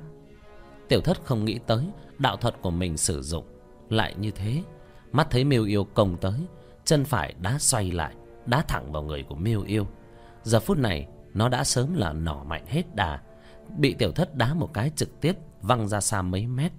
Tiểu thất không nghĩ tới đạo thuật của mình sử dụng. Lại như thế, mắt thấy miêu yêu công tới, chân phải đá xoay lại đá thẳng vào người của miêu yêu. Giờ phút này, nó đã sớm là nỏ mạnh hết đà, bị tiểu thất đá một cái trực tiếp văng ra xa mấy mét.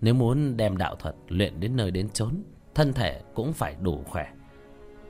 Nếu muốn đem đạo thuật luyện đến nơi đến chốn, thân thể cũng phải đủ khỏe.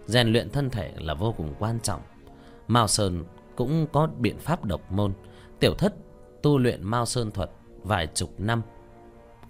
Rèn luyện thân thể là vô cùng quan trọng. Mao sơn cũng có biện pháp độc môn. Tiểu thất tu luyện mao sơn thuật vài chục năm.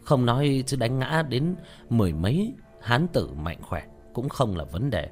Không nói chứ đánh ngã đến mười mấy hán tử mạnh khỏe cũng không là vấn đề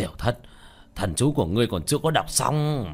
tiểu thất thần chú của ngươi còn chưa có đọc xong.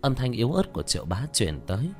Âm thanh yếu ớt của triệu bá truyền tới.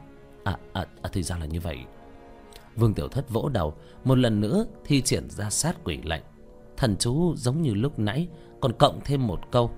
À, à, à thì ra là như vậy. Vương tiểu thất vỗ đầu một lần nữa thi triển ra sát quỷ lệnh. Thần chú giống như lúc nãy còn cộng thêm một câu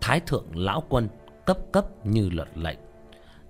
thái thượng lão quân cấp cấp như luật lệnh.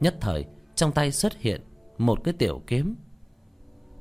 Nhất thời trong tay xuất hiện một cái tiểu kiếm.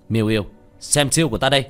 Miêu yêu xem chiêu của ta đây.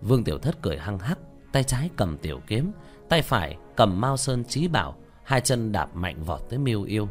Vương tiểu thất cười hăng hắc tay trái cầm tiểu kiếm tay phải cầm mao sơn trí bảo hai chân đạp mạnh vọt tới miêu yêu.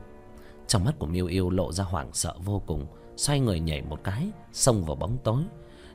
Trong mắt của miêu yêu lộ ra hoảng sợ vô cùng xoay người nhảy một cái xông vào bóng tối.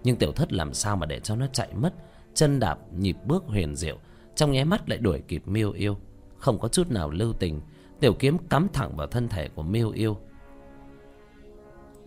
Nhưng tiểu thất làm sao mà để cho nó chạy mất? Chân đạp nhịp bước huyền diệu trong nháy mắt lại đuổi kịp miêu yêu. Không có chút nào lưu tình tiểu kiếm cắm thẳng vào thân thể của miêu yêu.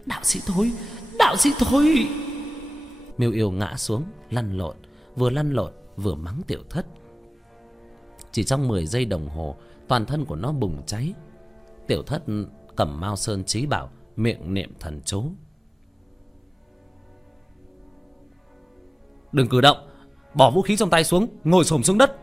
Đạo sĩ thôi đạo sĩ thôi miêu yêu ngã xuống lăn lộn vừa lăn lộn vừa mắng tiểu thất chỉ trong mười giây đồng hồ toàn thân của nó bùng cháy. Tiểu thất cầm mao sơn trí bảo miệng niệm thần chú. Đừng cử động bỏ vũ khí trong tay xuống ngồi xổm xuống đất.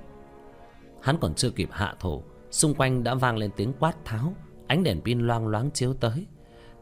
Hắn còn chưa kịp hạ thủ xung quanh đã vang lên tiếng quát tháo ánh đèn pin loang loáng chiếu tới.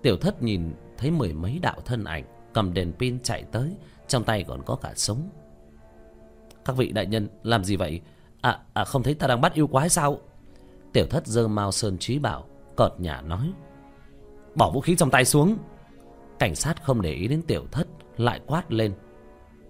Tiểu thất nhìn thấy mười mấy đạo thân ảnh cầm đèn pin chạy tới trong tay còn có cả súng. Các vị đại nhân làm gì vậy à à không thấy ta đang bắt yêu quái sao? Tiểu thất giơ mao sơn trí bảo cợt nhả nói. Bỏ vũ khí trong tay xuống. Cảnh sát không để ý đến tiểu thất lại quát lên.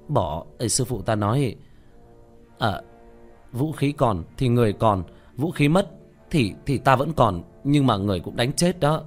Bỏ ấy, sư phụ ta nói à vũ khí còn thì người còn vũ khí mất thì thì ta vẫn còn nhưng mà người cũng đánh chết đó.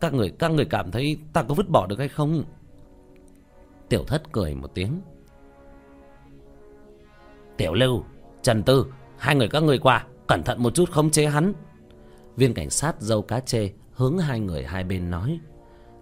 Các người các người cảm thấy ta có vứt bỏ được hay không? Tiểu thất cười một tiếng. Tiểu lưu trần tư, hai người các người qua, cẩn thận một chút không chế hắn. Viên cảnh sát dâu cá chê hướng hai người hai bên nói.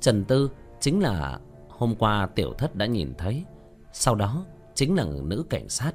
Trần tư chính là hôm qua tiểu thất đã nhìn thấy, sau đó chính là nữ cảnh sát.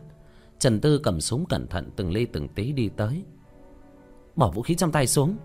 Trần tư cầm súng cẩn thận từng ly từng tí đi tới. Bỏ vũ khí trong tay xuống.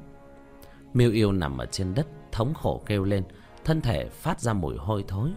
Miêu yêu nằm ở trên đất, thống khổ kêu lên, thân thể phát ra mùi hôi thối.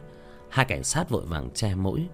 Hai cảnh sát vội vàng che mũi.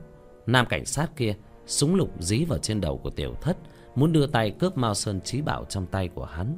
Nam cảnh sát kia súng lục dí vào trên đầu của tiểu thất, muốn đưa tay cướp mao sơn trí bảo trong tay của hắn.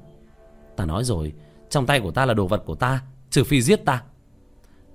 Ta nói rồi, trong tay của ta là đồ vật của ta, trừ phi giết ta.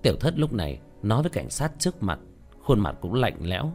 Tiểu thất lúc này nói với cảnh sát trước mặt, khuôn mặt cũng lạnh lẽo.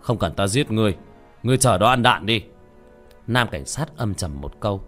Không cần ta giết ngươi ngươi chờ đó ăn đạn đi. Nam cảnh sát âm trầm một câu.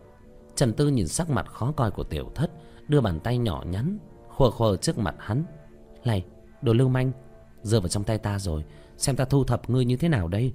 Trần tư nhìn sắc mặt khó coi của tiểu thất, đưa bàn tay nhỏ nhắn, khua khua trước mặt hắn. Này, đồ lưu manh giơ vào trong tay ta rồi xem ta thu thập ngươi như thế nào đây.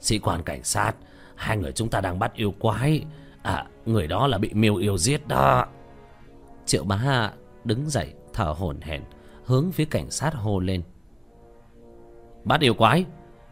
Sĩ quan cảnh sát, hai người chúng ta đang bắt yêu quái. À người đó là bị miêu yêu giết đó. Triệu bá hạ đứng dậy, thở hổn hển, hướng phía cảnh sát hô lên. Bắt yêu quái?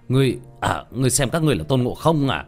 Người à người xem các người là tôn ngộ không à?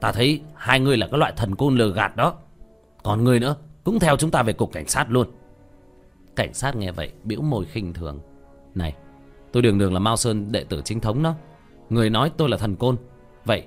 Ta thấy hai người là cái loại thần côn lừa gạt đó. Còn người nữa, cũng theo chúng ta về cục cảnh sát luôn. Cảnh sát nghe vậy, bĩu môi khinh thường. Này tôi đường đường là mao sơn, đệ tử chính thống đó. Người nói tôi là thần côn. Vậy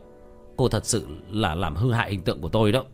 cô thật sự là làm hư hại hình tượng của tôi đó.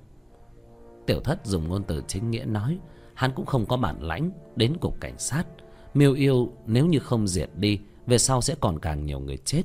Tiểu thất dùng ngôn từ chính nghĩa nói, hắn cũng không có bản lãnh đến cục cảnh sát. Miêu yêu nếu như không diệt đi, về sau sẽ còn càng nhiều người chết.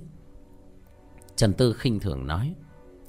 Trần tư khinh thường nói,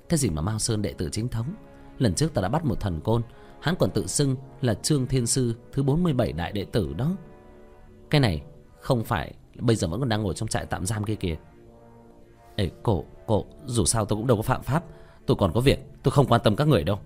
cái gì mà mao sơn đệ tử chính thống? Lần trước ta đã bắt một thần côn, hắn còn tự xưng là trương thiên sư thứ bốn mươi bảy đại đệ tử đó. Cái này không phải bây giờ vẫn còn đang ngồi trong trại tạm giam kia kìa. Ê, cổ cổ, dù sao tôi cũng đâu có phạm pháp. Tôi còn có việc, tôi không quan tâm các người đâu.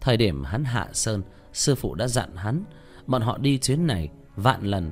Thời điểm hắn hạ sơn, sư phụ đã dặn hắn, bọn họ đi chuyến này vạn lần,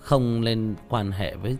không lên quan hệ với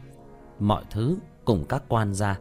mọi thứ cùng các quan gia.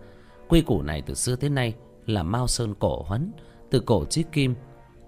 Quy củ này từ xưa tới nay là mao sơn cổ huấn, từ cổ chí kim.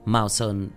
Mao sơn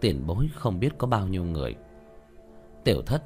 tiền bối không biết có bao nhiêu người. Tiểu thất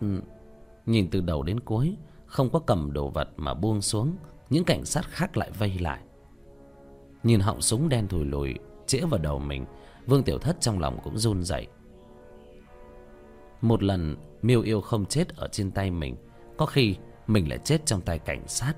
nhìn từ đầu đến cuối, không có cầm đồ vật mà buông xuống, những cảnh sát khác lại vây lại. Nhìn họng súng đen thùi lùi, chĩa vào đầu mình, vương tiểu thất trong lòng cũng run rẩy. Một lần, miêu yêu không chết ở trên tay mình, có khi mình lại chết trong tay cảnh sát.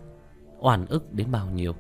Oan ức đến bao nhiêu?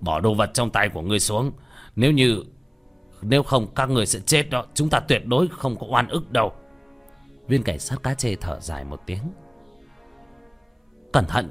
Bỏ đồ vật trong tay của ngươi xuống. Nếu như, nếu không, các người sẽ chết đó. Chúng ta tuyệt đối không có oan ức đâu viên cảnh sát cá chê thở dài một tiếng. Cẩn thận!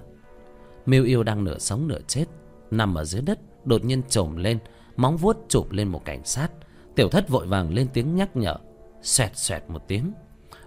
Miêu yêu đang nửa sống nửa chết, nằm ở dưới đất, đột nhiên chồm lên, móng vuốt chụp lên một cảnh sát. Tiểu thất vội vàng lên tiếng nhắc nhở, xoẹt xoẹt một tiếng.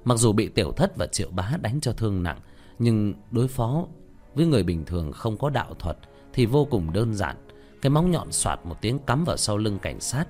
Mặc dù bị tiểu thất và triệu bá đánh cho thương nặng, nhưng đối phó với người bình thường không có đạo thuật thì vô cùng đơn giản. Cái móng nhọn xoạt một tiếng cắm vào sau lưng cảnh sát.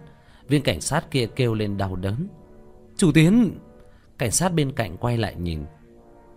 Viên cảnh sát kia kêu lên đau đớn. Chủ tiến! Cảnh sát bên cạnh quay lại nhìn.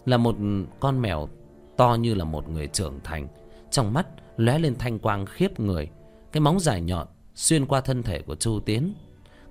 Là một con mèo to như là một người trưởng thành. Trong mắt lóe lên thanh quang khiếp người. Cái móng dài nhọn xuyên qua thân thể của chu tiến.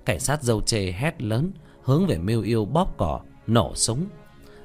Cảnh sát dâu chê hét lớn, hướng về miêu yêu bóp cỏ nổ súng.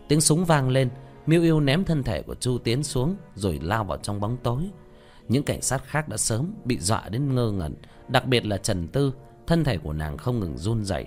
Tiếng súng vang lên, miêu yêu ném thân thể của chu tiến xuống rồi lao vào trong bóng tối. Những cảnh sát khác đã sớm bị dọa đến ngơ ngẩn, đặc biệt là trần tư, thân thể của nàng không ngừng run rẩy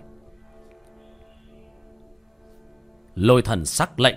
lôi thần sắc lệnh.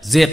Diệt!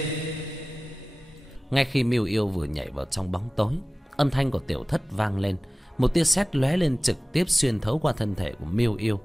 Ngay khi miêu yêu vừa nhảy vào trong bóng tối âm thanh của tiểu thất vang lên một tia sét lóe lên trực tiếp xuyên thấu qua thân thể của miêu yêu.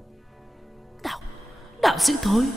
Đạo đạo sĩ thôi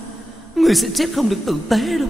người sẽ chết không được tử tế đâu.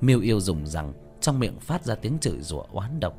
Miêu yêu dùng rằng trong miệng phát ra tiếng chửi rủa oán độc.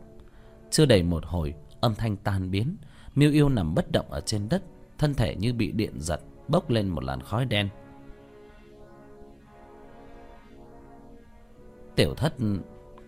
Chưa đầy một hồi âm thanh tan biến miêu yêu nằm bất động ở trên đất thân thể như bị điện giật bốc lên một làn khói đen tiểu thất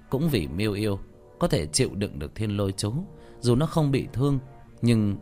cũng vì miêu yêu, có thể chịu đựng được thiên lôi chú, dù nó không bị thương, nhưng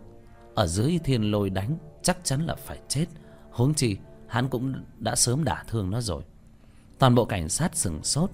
ở dưới thiên lôi đánh chắc chắn là phải chết. Huống chi, hắn cũng đã sớm đả thương nó rồi. Toàn bộ cảnh sát sừng sốt,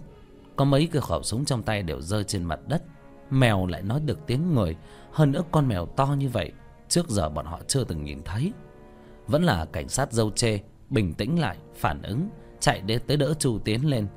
có mấy cái khẩu súng trong tay đều rơi trên mặt đất. Mèo lại nói được tiếng người, hơn nữa con mèo to như vậy, trước giờ bọn họ chưa từng nhìn thấy. Vẫn là cảnh sát dâu chê, bình tĩnh lại, phản ứng, chạy đến tới đỡ chu tiến lên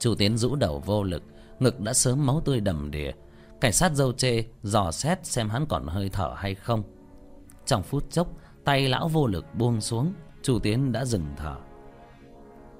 chu tiến rũ đầu vô lực ngực đã sớm máu tươi đầm đìa. Cảnh sát dâu chê dò xét xem hắn còn hơi thở hay không. Trong phút chốc tay lão vô lực buông xuống chu tiến đã dừng thở.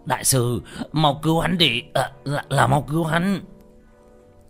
Đại sư mau cứu hắn đi. À, là, là mau cứu hắn.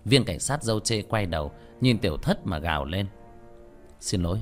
Viên cảnh sát dâu chê quay đầu nhìn tiểu thất mà gào lên. Xin lỗi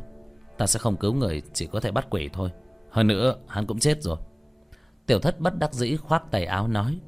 ta sẽ không cứu người chỉ có thể bắt quỷ thôi. Hơn nữa hắn cũng chết rồi. Tiểu thất bất đắc dĩ khoác tay áo nói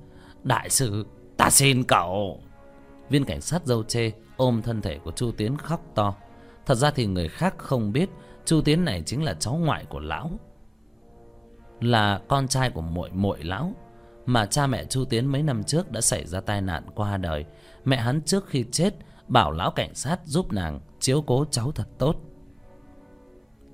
đại sư, ta xin cậu. Viên cảnh sát dâu chê ôm thân thể của chu tiến khóc to. Thật ra thì người khác không biết chu tiến này chính là cháu ngoại của lão. Là con trai của muội muội lão, mà cha mẹ chu tiến mấy năm trước đã xảy ra tai nạn qua đời. Mẹ hắn trước khi chết bảo lão cảnh sát giúp nàng chiếu cố cháu thật tốt.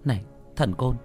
Này, thần côn,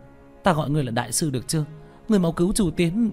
ta gọi người là đại sư được chưa? Người mau cứu chu tiến.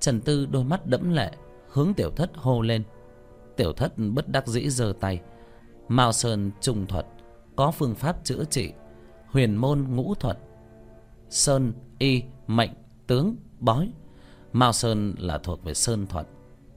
Trần tư đôi mắt đẫm lệ hướng tiểu thất hô lên. Tiểu thất bất đắc dĩ giơ tay. Mao sơn trung thuật, có phương pháp chữa trị. Huyền môn ngũ thuật, sơn, y, mệnh, tướng, bói. Mao sơn là thuộc về sơn thuật.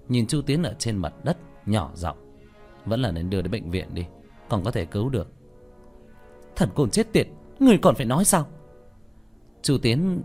Nhìn chu tiến ở trên mặt đất, nhỏ giọng, vẫn là nên đưa đến bệnh viện đi, còn có thể cứu được. Thần côn chết tiệt, người còn phải nói sao? Chu tiến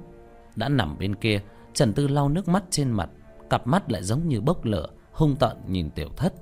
đã nằm bên kia, trần tư lau nước mắt trên mặt cặp mắt lại giống như bốc lửa hung tợn nhìn tiểu thất.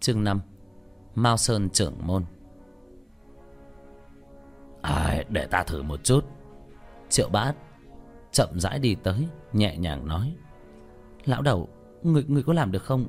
Chương năm mao sơn trưởng môn. À, để ta thử một chút. Triệu bát chậm rãi đi tới nhẹ nhàng nói. Lão đầu người người có làm được không?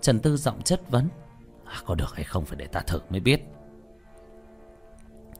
Trần tư giọng chất vấn. À, có được hay không phải để ta thử mới biết.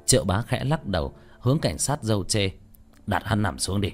Triệu bá khẽ lắc đầu hướng cảnh sát dâu chê. Đặt hắn nằm xuống đi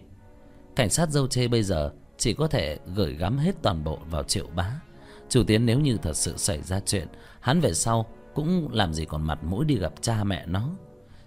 cảnh sát dâu chê bây giờ chỉ có thể gửi gắm hết toàn bộ vào triệu bá. Chủ tiến, nếu như thật sự xảy ra chuyện, hắn về sau cũng làm gì còn mặt mũi đi gặp cha mẹ nó.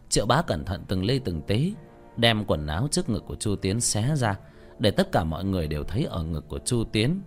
Triệu bá cẩn thận từng lê từng tí, đem quần áo trước ngực của chu tiến xé ra, để tất cả mọi người đều thấy ở ngực của chu tiến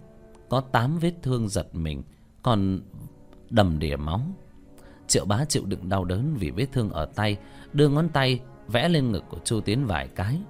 có tám vết thương giật mình, còn đầm đìa máu. Triệu bá chịu đựng đau đớn vì vết thương ở tay, đưa ngón tay vẽ lên ngực của chu tiến vài cái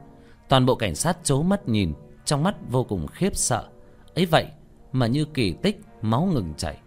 toàn bộ cảnh sát chố mắt nhìn, trong mắt vô cùng khiếp sợ. Ấy vậy mà như kỳ tích máu ngừng chảy.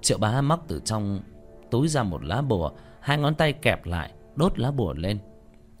Triệu bá móc từ trong túi ra một lá bùa, hai ngón tay kẹp lại, đốt lá bùa lên.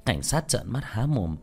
Cảnh sát trợn mắt há mồm.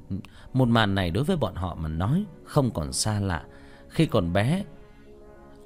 Một màn này đối với bọn họ mà nói không còn xa lạ. Khi còn bé,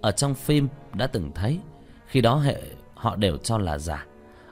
ở trong phim đã từng thấy, khi đó hệ, họ đều cho là giả.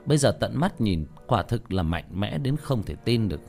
Bây giờ tận mắt nhìn, quả thực là mạnh mẽ đến không thể tin được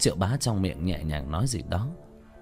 triệu bá trong miệng nhẹ nhàng nói gì đó.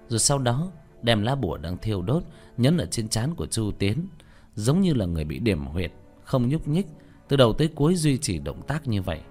Rồi sau đó, đem lá bùa đang thiêu đốt, nhấn ở trên trán của chu tiến, giống như là người bị điểm huyệt, không nhúc nhích, từ đầu tới cuối duy trì động tác như vậy.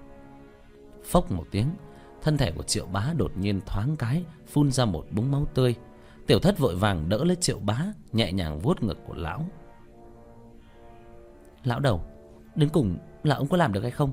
Phốc một tiếng, thân thể của triệu bá đột nhiên thoáng cái, phun ra một búng máu tươi. Tiểu thất vội vàng đỡ lấy triệu bá, nhẹ nhàng vuốt ngực của lão. Lão đầu, đến cùng là ông có làm được hay không?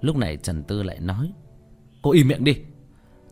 Lúc này trần tư lại nói, cô im miệng đi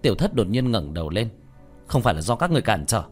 tiểu thất đột nhiên ngẩng đầu lên. Không phải là do các người cản trở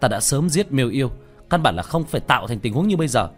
ta đã sớm giết miêu yêu căn bản là không phải tạo thành tình huống như bây giờ.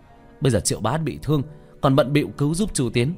Bây giờ triệu bá bị thương còn bận bịu cứu giúp chu tiến.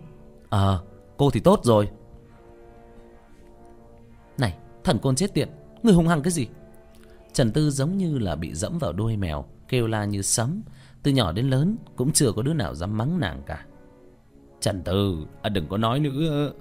Ờ cô thì tốt rồi. Này thần côn chết tiệt người hung hăng cái gì? Trần tư giống như là bị dẫm vào đuôi mèo kêu la như sấm. Từ nhỏ đến lớn cũng chưa có đứa nào dám mắng nàng cả. Trần Tư à, Đừng có nói nữa.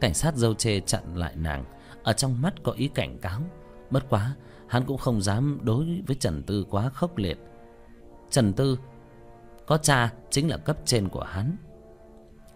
Cảnh sát dâu chê chặn lại nàng. Ở trong mắt có ý cảnh cáo. Bất quá, hắn cũng không dám đối với Trần Tư quá khốc liệt. Trần Tư, Có cha chính là cấp trên của hắn.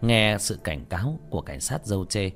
Nghe sự cảnh cáo của cảnh sát dâu chê,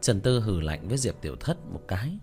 Trần Tư hừ lạnh với Diệp Tiểu Thất một cái.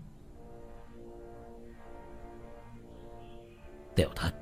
Tiểu Thất,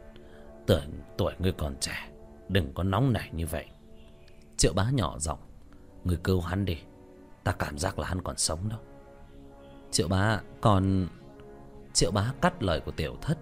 Tưởng tuổi ngươi còn trẻ, Đừng có nóng nảy như vậy. Triệu bá nhỏ giọng người cứu hắn đi, Ta cảm giác là hắn còn sống đâu Triệu bá còn Triệu bá cắt lời của tiểu thất.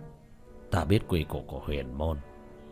Ta biết quy củ của huyền môn,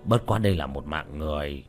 Bất quá đây là một mạng người.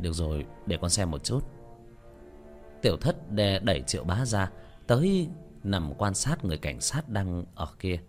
Được rồi, Để con xem một chút. Tiểu thất đè đẩy triệu bá ra, Tới nằm quan sát người cảnh sát đang ở kia.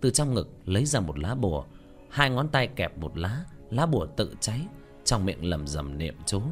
Từ trong ngực lấy ra một lá bùa, Hai ngón tay kẹp một lá Lá bùa tự cháy, Trong miệng lầm rầm niệm chú.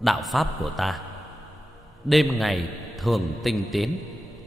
Đạo pháp của ta Đêm ngày thường tinh tiến,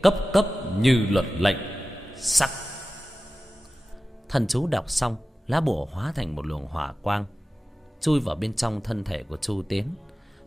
Cấp cấp như luật lệnh, Sắc. Thần chú đọc xong, Lá bùa hóa thành một luồng hỏa quang, Chui vào bên trong thân thể của Chu Tiến.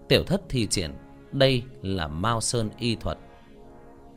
Tiểu thất thi triển, Đây là Mao Sơn y thuật.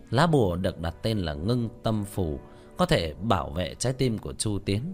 Lá bùa được đặt tên là ngưng tâm phù, Có thể bảo vệ trái tim của Chu Tiến.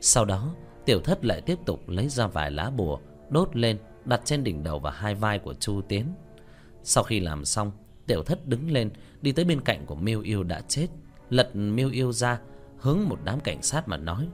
Sau đó, Tiểu thất lại tiếp tục lấy ra vài lá bùa, Đốt lên, đặt trên đỉnh đầu và hai vai của Chu Tiến. Sau khi làm xong, Tiểu Thất đứng lên, đi tới bên cạnh của Miêu Yêu đã chết, lật Miêu Yêu ra, hướng một đám cảnh sát mà nói: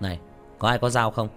"Này, có ai có dao không?"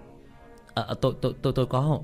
"À, tôi tôi tôi tôi có."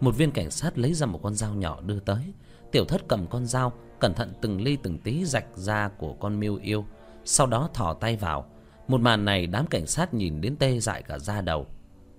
Một viên cảnh sát lấy ra một con dao nhỏ đưa tới. Tiểu Thất cầm con dao, cẩn thận từng ly từng tí rạch da của con Miêu Yêu, sau đó thò tay vào. Một màn này đám cảnh sát nhìn đến tê dại cả da đầu.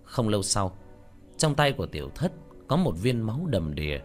Không lâu sau, trong tay của Tiểu Thất có một viên máu đầm đìa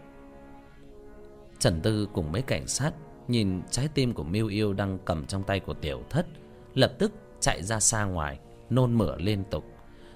trần tư cùng mấy cảnh sát nhìn trái tim của miêu yêu đang cầm trong tay của tiểu thất, lập tức chạy ra xa ngoài, nôn mửa liên tục.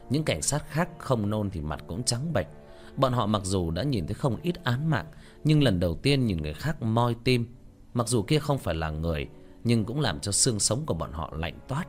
Những cảnh sát khác không nôn thì mặt cũng trắng bệch. Bọn họ mặc dù đã nhìn thấy không ít án mạng, nhưng lần đầu tiên nhìn người khác moi tim. Mặc dù kia không phải là người, nhưng cũng làm cho xương sống của bọn họ lạnh toát.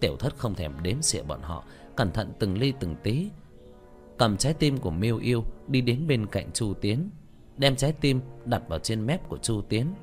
Tiểu thất không thèm đếm xỉa bọn họ, cẩn thận từng ly từng tí. Cầm trái tim của miêu yêu đi đến bên cạnh chu tiến đem trái tim đặt vào trên mép của chu tiến.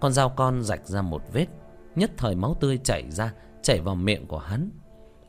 Con dao con rạch ra một vết, nhất thời máu tươi chảy ra, chảy vào miệng của hắn.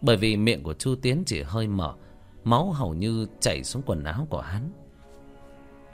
Bởi vì miệng của chu tiến chỉ hơi mở, máu hầu như chảy xuống quần áo của hắn.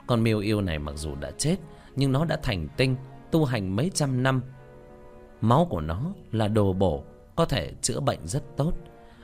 Con miêu yêu này mặc dù đã chết, nhưng nó đã thành tinh, tu hành mấy trăm năm. Máu của nó là đồ bổ, có thể chữa bệnh rất tốt.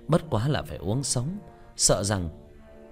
Bất quá là phải uống sống. Sợ rằng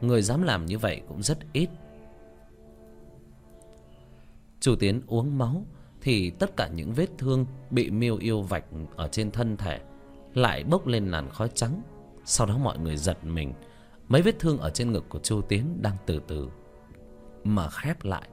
người dám làm như vậy cũng rất ít chu tiến uống máu thì tất cả những vết thương bị miêu yêu vạch ở trên thân thể lại bốc lên làn khói trắng. Sau đó mọi người giật mình. Mấy vết thương ở trên ngực của chu tiến đang từ từ mà khép lại.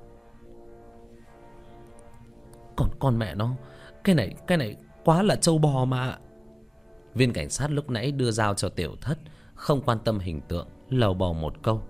Còn con mẹ nó, cái này cái này quá là trâu bò mà. Viên cảnh sát lúc nãy đưa dao cho tiểu thất, không quan tâm hình tượng, lầu bầu một câu.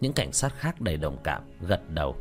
Những cảnh sát khác đầy đồng cảm, gật đầu.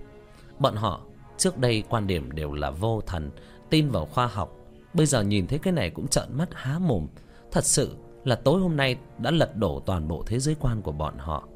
Bọn họ trước đây quan điểm đều là vô thần, tin vào khoa học. Bây giờ nhìn thấy cái này cũng trợn mắt há mồm. Thật sự là tối hôm nay đã lật đổ toàn bộ thế giới quan của bọn họ.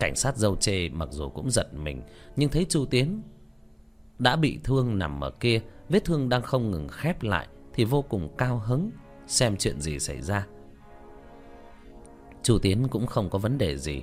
Cảnh sát dâu chê mặc dù cũng giật mình, nhưng thấy chu tiến đã bị thương nằm ở kia, vết thương đang không ngừng khép lại thì vô cùng cao hứng, xem chuyện gì xảy ra. Chu tiến cũng không có vấn đề gì.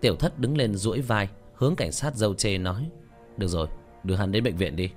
Tiểu thất đứng lên duỗi vai, hướng cảnh sát dâu chê nói, được rồi đưa hắn đến bệnh viện đi.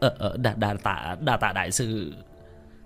Ờ ờ đà, đà tạ đà tạ đại sư.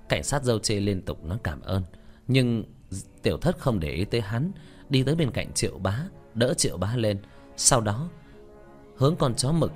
Cảnh sát dâu chê liên tục nói cảm ơn nhưng tiểu thất không để ý tới hắn đi tới bên cạnh triệu bá đỡ triệu bá lên. Sau đó hướng con chó mực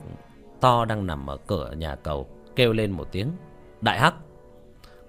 to đang nằm ở cửa nhà cầu kêu lên một tiếng đại hắc!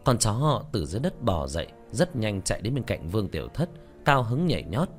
Con chó từ dưới đất bò dậy rất nhanh chạy đến bên cạnh vương tiểu thất cao hứng nhảy nhót.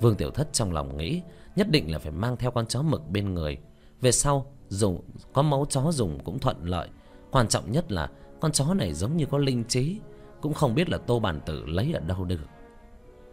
Vương tiểu thất trong lòng nghĩ nhất định là phải mang theo con chó mực bên người. Về sau dùng có máu chó dùng cũng thuận lợi. Quan trọng nhất là con chó này giống như có linh trí, cũng không biết là tô bản tử lấy ở đâu được.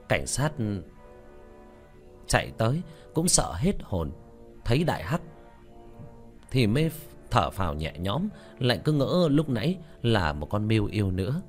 Cảnh sát chạy tới, cũng sợ hết hồn. Thấy đại hắc thì mới thở phào nhẹ nhõm, lại cứ ngỡ lúc nãy là một con mưu yêu nữa.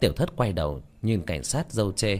Tiểu thất quay đầu nhìn cảnh sát dâu chê.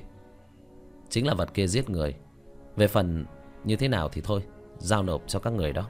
Chính là vật kia giết người. Về phần như thế nào thì thôi, giao nộp cho các người đó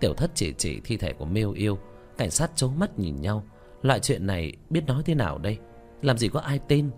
tiểu thất chỉ chỉ thi thể của miêu yêu. Cảnh sát trố mắt nhìn nhau. Loại chuyện này biết nói thế nào đây? Làm gì có ai tin?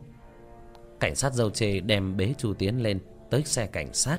Cảnh sát dâu chê đem bế chu tiến lên tới xe cảnh sát.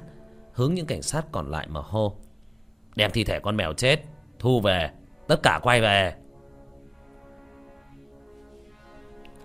Hướng những cảnh sát còn lại mà hô. Đem thi thể con mèo chết, thu về, tất cả quay về.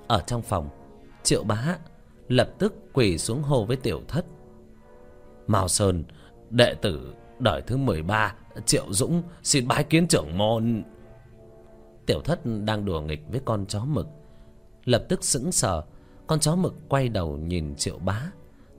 Ở trong phòng, triệu bá lập tức quỳ xuống hô với tiểu thất. Mao sơn, đệ tử đời thứ mười ba, triệu dũng, xin bái kiến trưởng môn. Tiểu thất đang đùa nghịch với con chó mực, lập tức sững sờ. Con chó mực quay đầu nhìn triệu bá.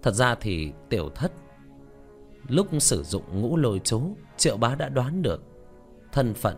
Thật ra thì tiểu thất, lúc sử dụng ngũ lôi chú, triệu bá đã đoán được thân phận.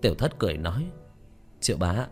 Tiểu thất cười nói, triệu bá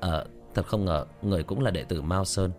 ờ thật không ngờ người cũng là đệ tử mao sơn.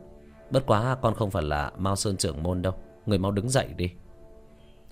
Bất quá con không phải là mao sơn trưởng môn đâu, người mau đứng dậy đi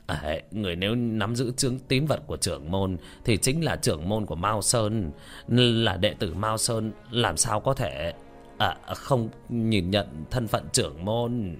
à, người nếu nắm giữ chứng tín vật của trưởng môn thì chính là trưởng môn của mao sơn. Là đệ tử mao sơn làm sao có thể à, không nhìn nhận thân phận trưởng môn?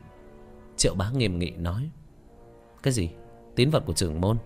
Triệu bá nghiêm nghị nói. Cái gì? Tín vật của trưởng môn?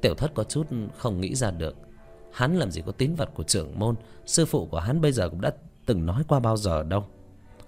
Tiểu thất có chút không nghĩ ra được. Hắn làm gì có tín vật của trưởng môn? Sư phụ của hắn bây giờ cũng đã từng nói qua bao giờ đâu.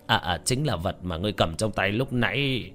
À à chính là vật mà ngươi cầm trong tay lúc nãy.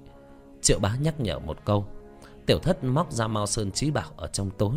Triệu bá nhắc nhở một câu tiểu thất móc ra mao sơn trí bảo ở trong tối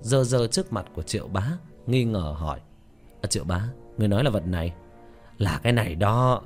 dơ dơ trước mặt của triệu bá nghi ngờ hỏi à, triệu bá người nói là vật này? Là cái này đó.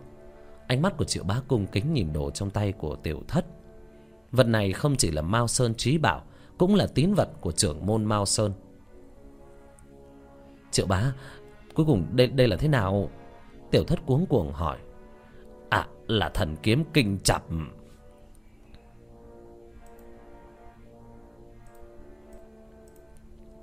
Ánh mắt của triệu bá cung kính nhìn đồ trong tay của tiểu thất. Vật này không chỉ là mao sơn trí bảo cũng là tín vật của trưởng môn mao sơn. Triệu bá cuối cùng đây đây là thế nào? Tiểu thất cuống cuồng hỏi. À là thần kiếm kinh chập.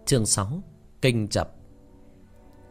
Chương sáu, kinh chập.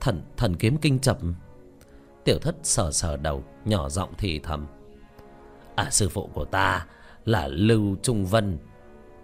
Thần thần kiếm kinh chập. Tiểu thất sờ sờ đầu, nhỏ giọng thì thầm. À sư phụ của ta là lưu trung vân,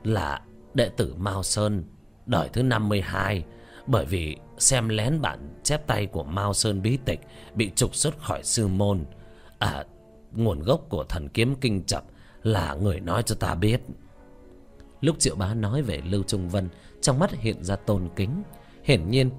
là đệ tử mao sơn, đời thứ năm mươi hai. Bởi vì xem lén bản chép tay của mao sơn bí tịch bị trục xuất khỏi sư môn. À nguồn gốc của thần kiếm kinh chập là người nói cho ta biết lúc triệu bá nói về lưu trung vân, trong mắt hiện ra tôn kính. Hiển nhiên,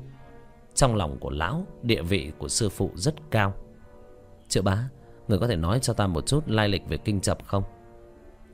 trong lòng của lão, địa vị của sư phụ rất cao. Triệu bá, người có thể nói cho ta một chút lai lịch về kinh chập không?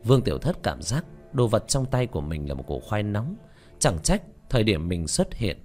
Vương tiểu thất cảm giác đồ vật trong tay của mình là một củ khoai nóng. Chẳng trách thời điểm mình xuất hiện,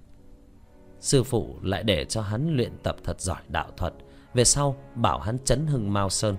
sư phụ lại để cho hắn luyện tập thật giỏi đạo thuật. Về sau, bảo hắn chấn hưng mao sơn.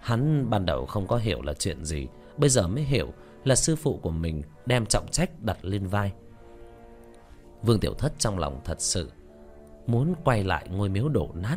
Hắn ban đầu không có hiểu là chuyện gì, bây giờ mới hiểu là sư phụ của mình đem trọng trách đặt lên vai. Vương tiểu thất trong lòng thật sự muốn quay lại ngôi miếu đổ nát,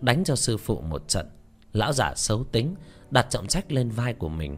đánh cho sư phụ một trận. Lão giả xấu tính đặt trọng trách lên vai của mình.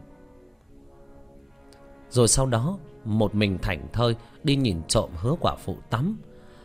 Rồi sau đó, một mình thảnh thơi đi nhìn trộm hứa quả phụ tắm.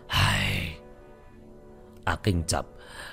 Hài... À kinh chập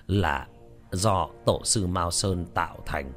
là do tổ sư Mao Sơn tạo thành.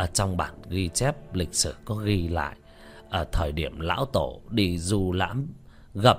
Ở trong bản ghi chép lịch sử có ghi lại. Ở thời điểm lão tổ đi du lãm gặp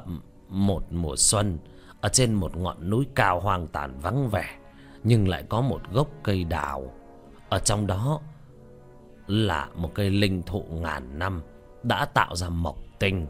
một mùa xuân, ở trên một ngọn núi cao hoang tàn vắng vẻ, nhưng lại có một gốc cây đào ở trong đó là một cây linh thụ ngàn năm đã tạo ra mộc tinh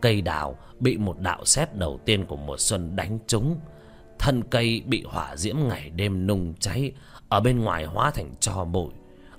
cây đào bị một đạo sét đầu tiên của mùa xuân đánh trúng thân cây bị hỏa diễm ngày đêm nung cháy ở bên ngoài hóa thành tro bụi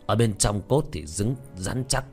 ở bên trong cốt thì dứng rắn chắc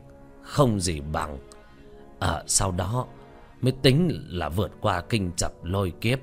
không gì bằng. À, sau đó mới tính là vượt qua kinh chập lôi kiếp.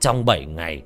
Trong bảy ngày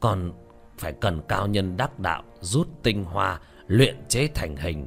còn phải cần cao nhân đắc đạo rút tinh hoa luyện chế thành hình.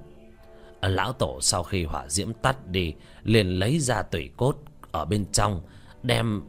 À, lão tổ sau khi hỏa diễm tắt đi liền lấy ra tủy cốt ở bên trong đem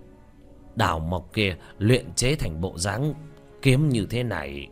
đào mộc kia luyện chế thành bộ dáng kiếm như thế này.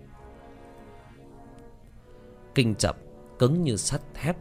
Kinh chập cứng như sắt thép,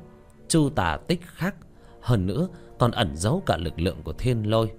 chu tà tích khắc hơn nữa, còn ẩn giấu cả lực lượng của thiên lôi.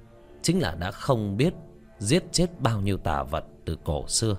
Chính là đã không biết giết chết bao nhiêu tà vật từ cổ xưa.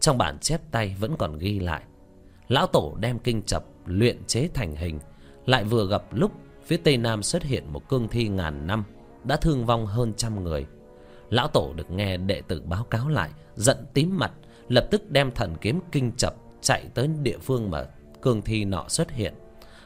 Trong bản chép tay vẫn còn ghi lại. Lão tổ đem kinh chập luyện chế thành hình. Lại vừa gặp lúc, phía tây nam xuất hiện một cương thi ngàn năm, đã thương vong hơn trăm người lão tổ được nghe đệ tử báo cáo lại, giận tím mặt, lập tức đem thần kiếm kinh chập chạy tới địa phương mà cương thi nọ xuất hiện.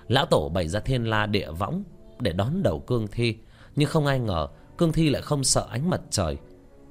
Lão tổ bày ra thiên la địa võng để đón đầu cương thi, nhưng không ai ngờ cương thi lại không sợ ánh mặt trời.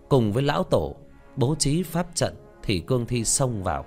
Cùng với lão tổ bố trí pháp trận thì cương thi xông vào.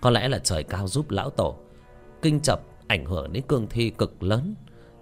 Có lẽ là trời cao giúp lão tổ, kinh chập ảnh hưởng đến cương thi cực lớn.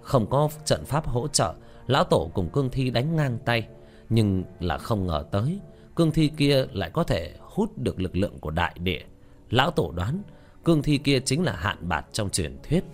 Không có trận pháp hỗ trợ, lão tổ cùng cương thi đánh ngang tay nhưng là không ngờ tới cương thi kia lại có thể hút được lực lượng của đại địa. Lão tổ đoán cương thi kia chính là hạn bạt trong truyền thuyết.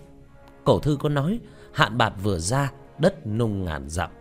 Cổ thư có nói hạn bạt vừa ra đất nung ngàn dặm.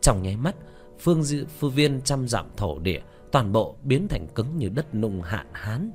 Trong nháy mắt phương di, phương viên trăm dặm thổ địa toàn bộ biến thành cứng như đất nung hạn hán.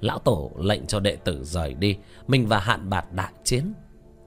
Lão tổ lệnh cho đệ tử rời đi mình và hạn bạt đại chiến.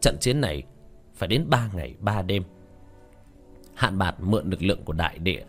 Trận chiến này phải đến ba ngày ba đêm hạn bạt mượn lực lượng của đại địa,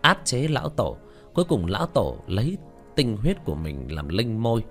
áp chế lão tổ. Cuối cùng lão tổ lấy tinh huyết của mình làm linh môi,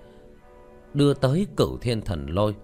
đưa tới cửu thiên thần lôi.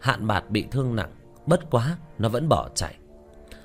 Hạn bạt bị thương nặng, bất quá nó vẫn bỏ chạy.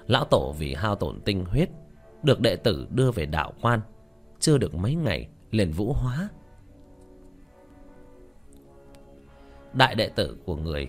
Lão tổ vì hao tổn tinh huyết, được đệ tử đưa về đạo quan, chưa được mấy ngày liền vũ hóa. Đại đệ tử của người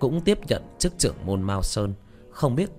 cũng tiếp nhận chức trưởng môn mao sơn, không biết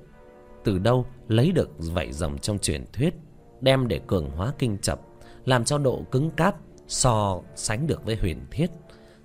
từ đâu lấy được vảy rồng trong truyền thuyết, đem để cường hóa kinh chập, làm cho độ cứng cáp so sánh được với huyền thiết.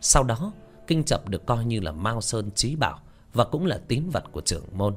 Sau đó, kinh chập được coi như là mao sơn trí bảo và cũng là tín vật của trưởng môn.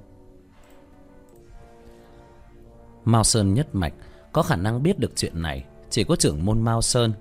Mao sơn nhất mạch có khả năng biết được chuyện này, chỉ có trưởng môn mao sơn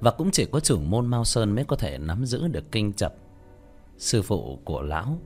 và cũng chỉ có trưởng môn mao sơn mới có thể nắm giữ được kinh chập. Sư phụ của lão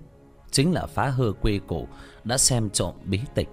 chính là phá hư quy củ đã xem trộm bí tịch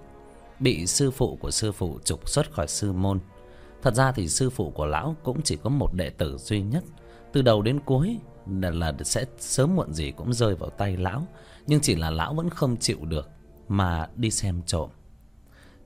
bị sư phụ của sư phụ trục xuất khỏi sư môn. Thật ra thì sư phụ của lão cũng chỉ có một đệ tử duy nhất. Từ đầu đến cuối là, là sẽ sớm muộn gì cũng rơi vào tay lão nhưng chỉ là lão vẫn không chịu được mà đi xem trộm.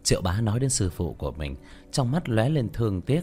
Triệu bá nói đến sư phụ của mình trong mắt lóe lên thương tiếc.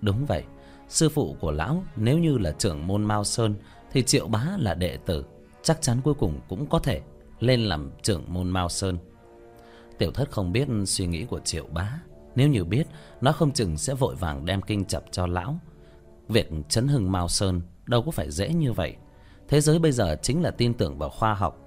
Đúng vậy sư phụ của lão nếu như là trưởng môn mao sơn thì triệu bá là đệ tử chắc chắn cuối cùng cũng có thể lên làm trưởng môn mao sơn. Tiểu thất không biết suy nghĩ của triệu bá. Nếu như biết, nó không chừng sẽ vội vàng đem kinh chập cho lão. Việc chấn hưng mao sơn đâu có phải dễ như vậy. Thế giới bây giờ chính là tin tưởng vào khoa học.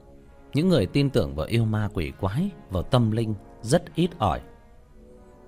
Những người tin tưởng vào yêu ma quỷ quái, vào tâm linh, rất ít ỏi.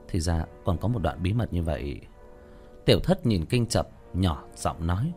Thì ra còn có một đoạn bí mật như vậy. Tiểu thất nhìn kinh chập, nhỏ giọng nói.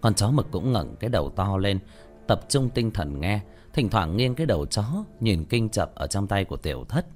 Con chó mực cũng ngẩng cái đầu to lên, tập trung tinh thần nghe thỉnh thoảng nghiêng cái đầu chó, nhìn kinh chập ở trong tay của tiểu thất.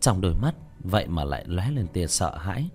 Trong đôi mắt, vậy mà lại lóe lên tia sợ hãi.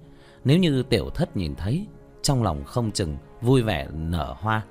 Nếu như tiểu thất nhìn thấy, trong lòng không chừng vui vẻ nở hoa.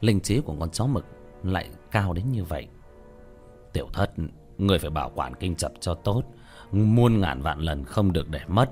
Linh trí của con chó mực lại cao đến như vậy. Tiểu thất, người phải bảo quản kinh chập cho tốt. Muôn ngàn vạn lần không được để mất.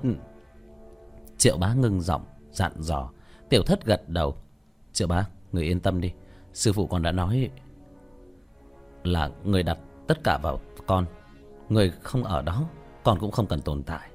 Triệu bá ngưng giọng, dặn dò. Tiểu thất gật đầu. Triệu bá, người yên tâm đi. Sư phụ còn đã nói là người đặt tất cả vào con. Người không ở đó, con cũng không cần tồn tại.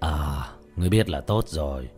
À người biết là tốt rồi.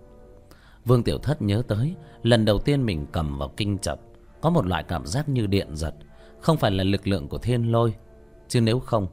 Vương tiểu thất nhớ tới, lần đầu tiên mình cầm vào kinh chập, có một loại cảm giác như điện giật, không phải là lực lượng của thiên lôi, chứ nếu không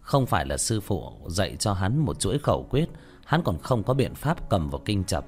không phải là sư phụ dạy cho hắn một chuỗi khẩu quyết, hắn còn không có biện pháp cầm vào kinh chập.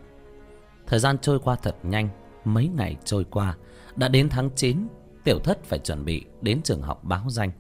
Thời gian trôi qua thật nhanh, mấy ngày trôi qua, đã đến tháng chín tiểu thất phải chuẩn bị đến trường học báo danh.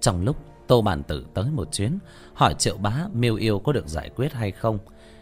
Trong lúc tô bản tử tới một chuyến, hỏi triệu bá miêu yêu có được giải quyết hay không.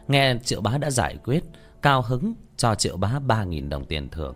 Nghe triệu bá đã giải quyết, cao hứng cho triệu bá ba nghìn đồng tiền thưởng.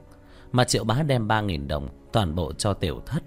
Mà triệu bá đem ba nghìn đồng toàn bộ cho tiểu thất.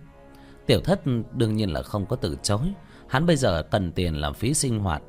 Tiểu thất đương nhiên là không có từ chối. Hắn bây giờ cần tiền làm phí sinh hoạt.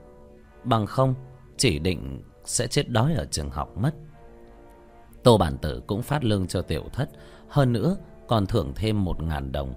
Bằng không, chỉ định sẽ chết đói ở trường học mất. Tô bản tử cũng phát lương cho tiểu thất. Hơn nữa còn thưởng thêm một ngàn đồng.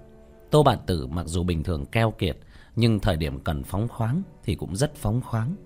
Tô bản tử mặc dù bình thường keo kiệt, nhưng thời điểm cần phóng khoáng thì cũng rất phóng khoáng.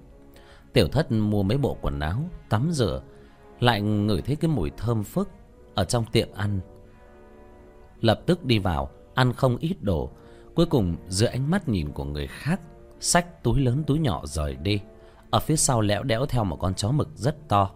Tiểu thất mua mấy bộ quần áo, tắm rửa, lại ngửi thấy cái mùi thơm phức ở trong tiệm ăn. Lập tức đi vào, ăn không ít đồ, cuối cùng dưới ánh mắt nhìn của người khác, xách túi lớn túi nhỏ rời đi. Ở phía sau lẽo đẽo theo một con chó mực rất to.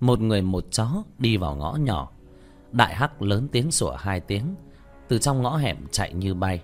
Một người một chó đi vào ngõ nhỏ đại hắc lớn tiếng sủa hai tiếng, từ trong ngõ hẻm chạy như bay.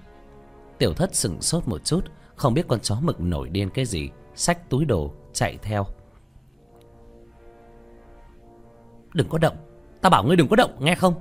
Tiểu thất sững sốt một chút, không biết con chó mực nổi điên cái gì, xách túi đồ, chạy theo. Đừng có động, ta bảo ngươi đừng có động, nghe không?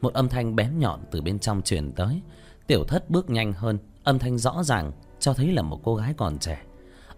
Một âm thanh bén nhọn từ bên trong truyền tới. Tiểu thất bước nhanh hơn, âm thanh rõ ràng, cho thấy là một cô gái còn trẻ.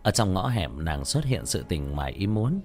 Ở trong ngõ hẻm, nàng xuất hiện sự tình ngoài ý muốn.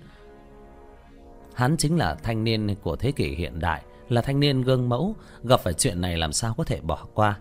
Hắn chính là thanh niên của thế kỷ hiện đại là thanh niên gương mẫu, gặp phải chuyện này làm sao có thể bỏ qua.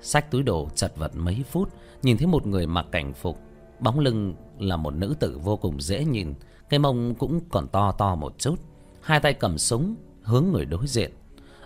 Xách túi đồ chật vật mấy phút, nhìn thấy một người mặc cảnh phục, bóng lưng là một nữ tử vô cùng dễ nhìn, cái mông cũng còn to to một chút. Hai tay cầm súng, hướng người đối diện.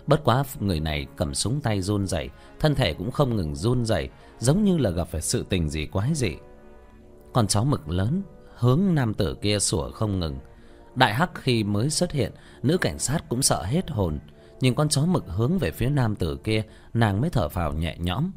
Bất quá người này cầm súng tay run rẩy, thân thể cũng không ngừng run rẩy, giống như là gặp phải sự tình gì quái dị. Con chó mực lớn hướng nam tử kia sủa không ngừng đại hắc khi mới xuất hiện, nữ cảnh sát cũng sợ hết hồn. Nhìn con chó mực hướng về phía nam tử kia, nàng mới thở phào nhẹ nhõm.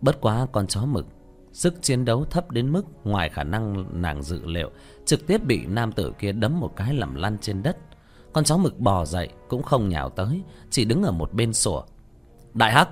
Bất quá con chó mực, sức chiến đấu thấp đến mức ngoài khả năng nàng dự liệu, trực tiếp bị nam tử kia đấm một cái làm lăn trên đất. Con chó mực bò dậy, cũng không nhào tới, chỉ đứng ở một bên sủa. Đại hắc!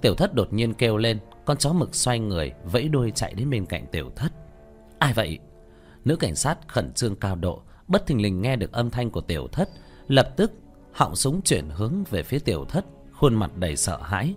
Tiểu thất đột nhiên kêu lên, con chó mực xoay người, vẫy đuôi chạy đến bên cạnh tiểu thất. Ai vậy? Nữ cảnh sát khẩn trương cao độ bất thình lình nghe được âm thanh của tiểu thất, lập tức họng súng chuyển hướng về phía tiểu thất, khuôn mặt đầy sợ hãi.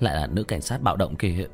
Lại là nữ cảnh sát bạo động kia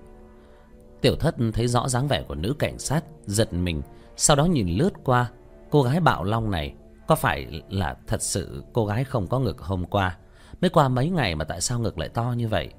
tiểu thất thấy rõ dáng vẻ của nữ cảnh sát, giật mình, sau đó nhìn lướt qua, cô gái bạo long này có phải là thật sự cô gái không có ngực hôm qua? Mới qua mấy ngày mà tại sao ngực lại to như vậy?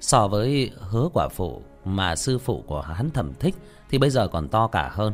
So với hứa quả phụ mà sư phụ của hắn thẩm thích thì bây giờ còn to cả hơn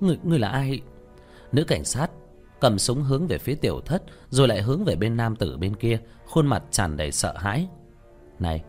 người người là ai? Nữ cảnh sát cầm súng hướng về phía tiểu thất rồi lại hướng về bên nam tử bên kia khuôn mặt tràn đầy sợ hãi. Này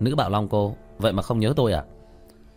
nữ bạo long cô vậy mà không nhớ tôi à?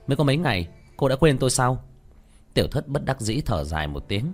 Mới có mấy ngày cô đã quên tôi sao? Tiểu thất bất đắc dĩ thở dài một tiếng.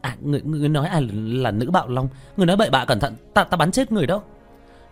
À người, người nói ai là, nữ bạo long? Người nói bậy bạ cẩn thận ta ta bắn chết người đó.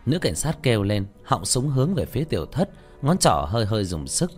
Nữ cảnh sát kêu lên họng súng hướng về phía tiểu thất ngón trỏ hơi hơi dùng sức.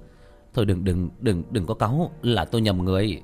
Thôi đừng đừng đừng đừng có cáu là tôi nhầm người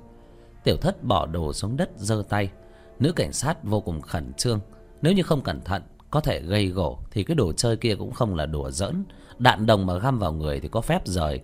tiểu thất bỏ đồ xuống đất giơ tay. Nữ cảnh sát vô cùng khẩn trương. Nếu như không cẩn thận, có thể gây gổ, thì cái đồ chơi kia cũng không là đùa giỡn. Đạn đồng mà găm vào người thì có phép rời.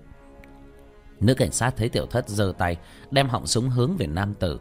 Nữ cảnh sát thấy tiểu thất giơ tay, đem họng súng hướng về nam tử.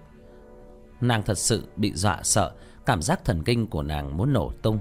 Nàng thật sự bị dọa sợ, cảm giác thần kinh của nàng muốn nổ tung.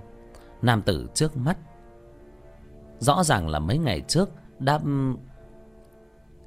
Nam tử trước mắt. Rõ ràng là mấy ngày trước đã,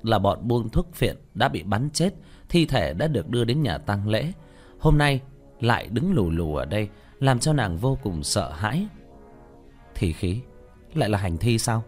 là bọn buông thuốc phiện đã bị bắn chết thi thể đã được đưa đến nhà tang lễ. Hôm nay lại đứng lù lù ở đây, làm cho nàng vô cùng sợ hãi. Thì khí, lại là hành thi sao?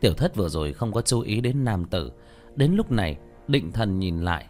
Tiểu thất vừa rồi không có chú ý đến nam tử. Đến lúc này, định thần nhìn lại.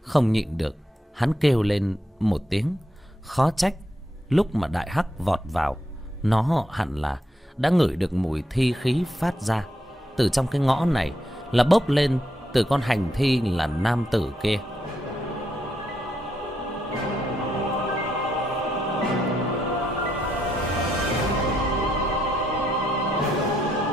Không nhịn được, hắn kêu lên một tiếng. Khó trách, lúc mà đại hắc vọt vào, nó hẳn là đã ngửi được mùi thi khí phát ra. Từ trong cái ngõ này là bốc lên từ con hành thi là nam tử kia.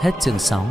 Hết chương 6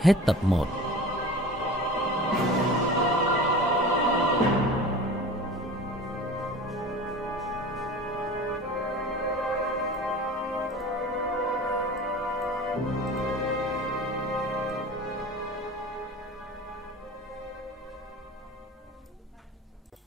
Hết tập 1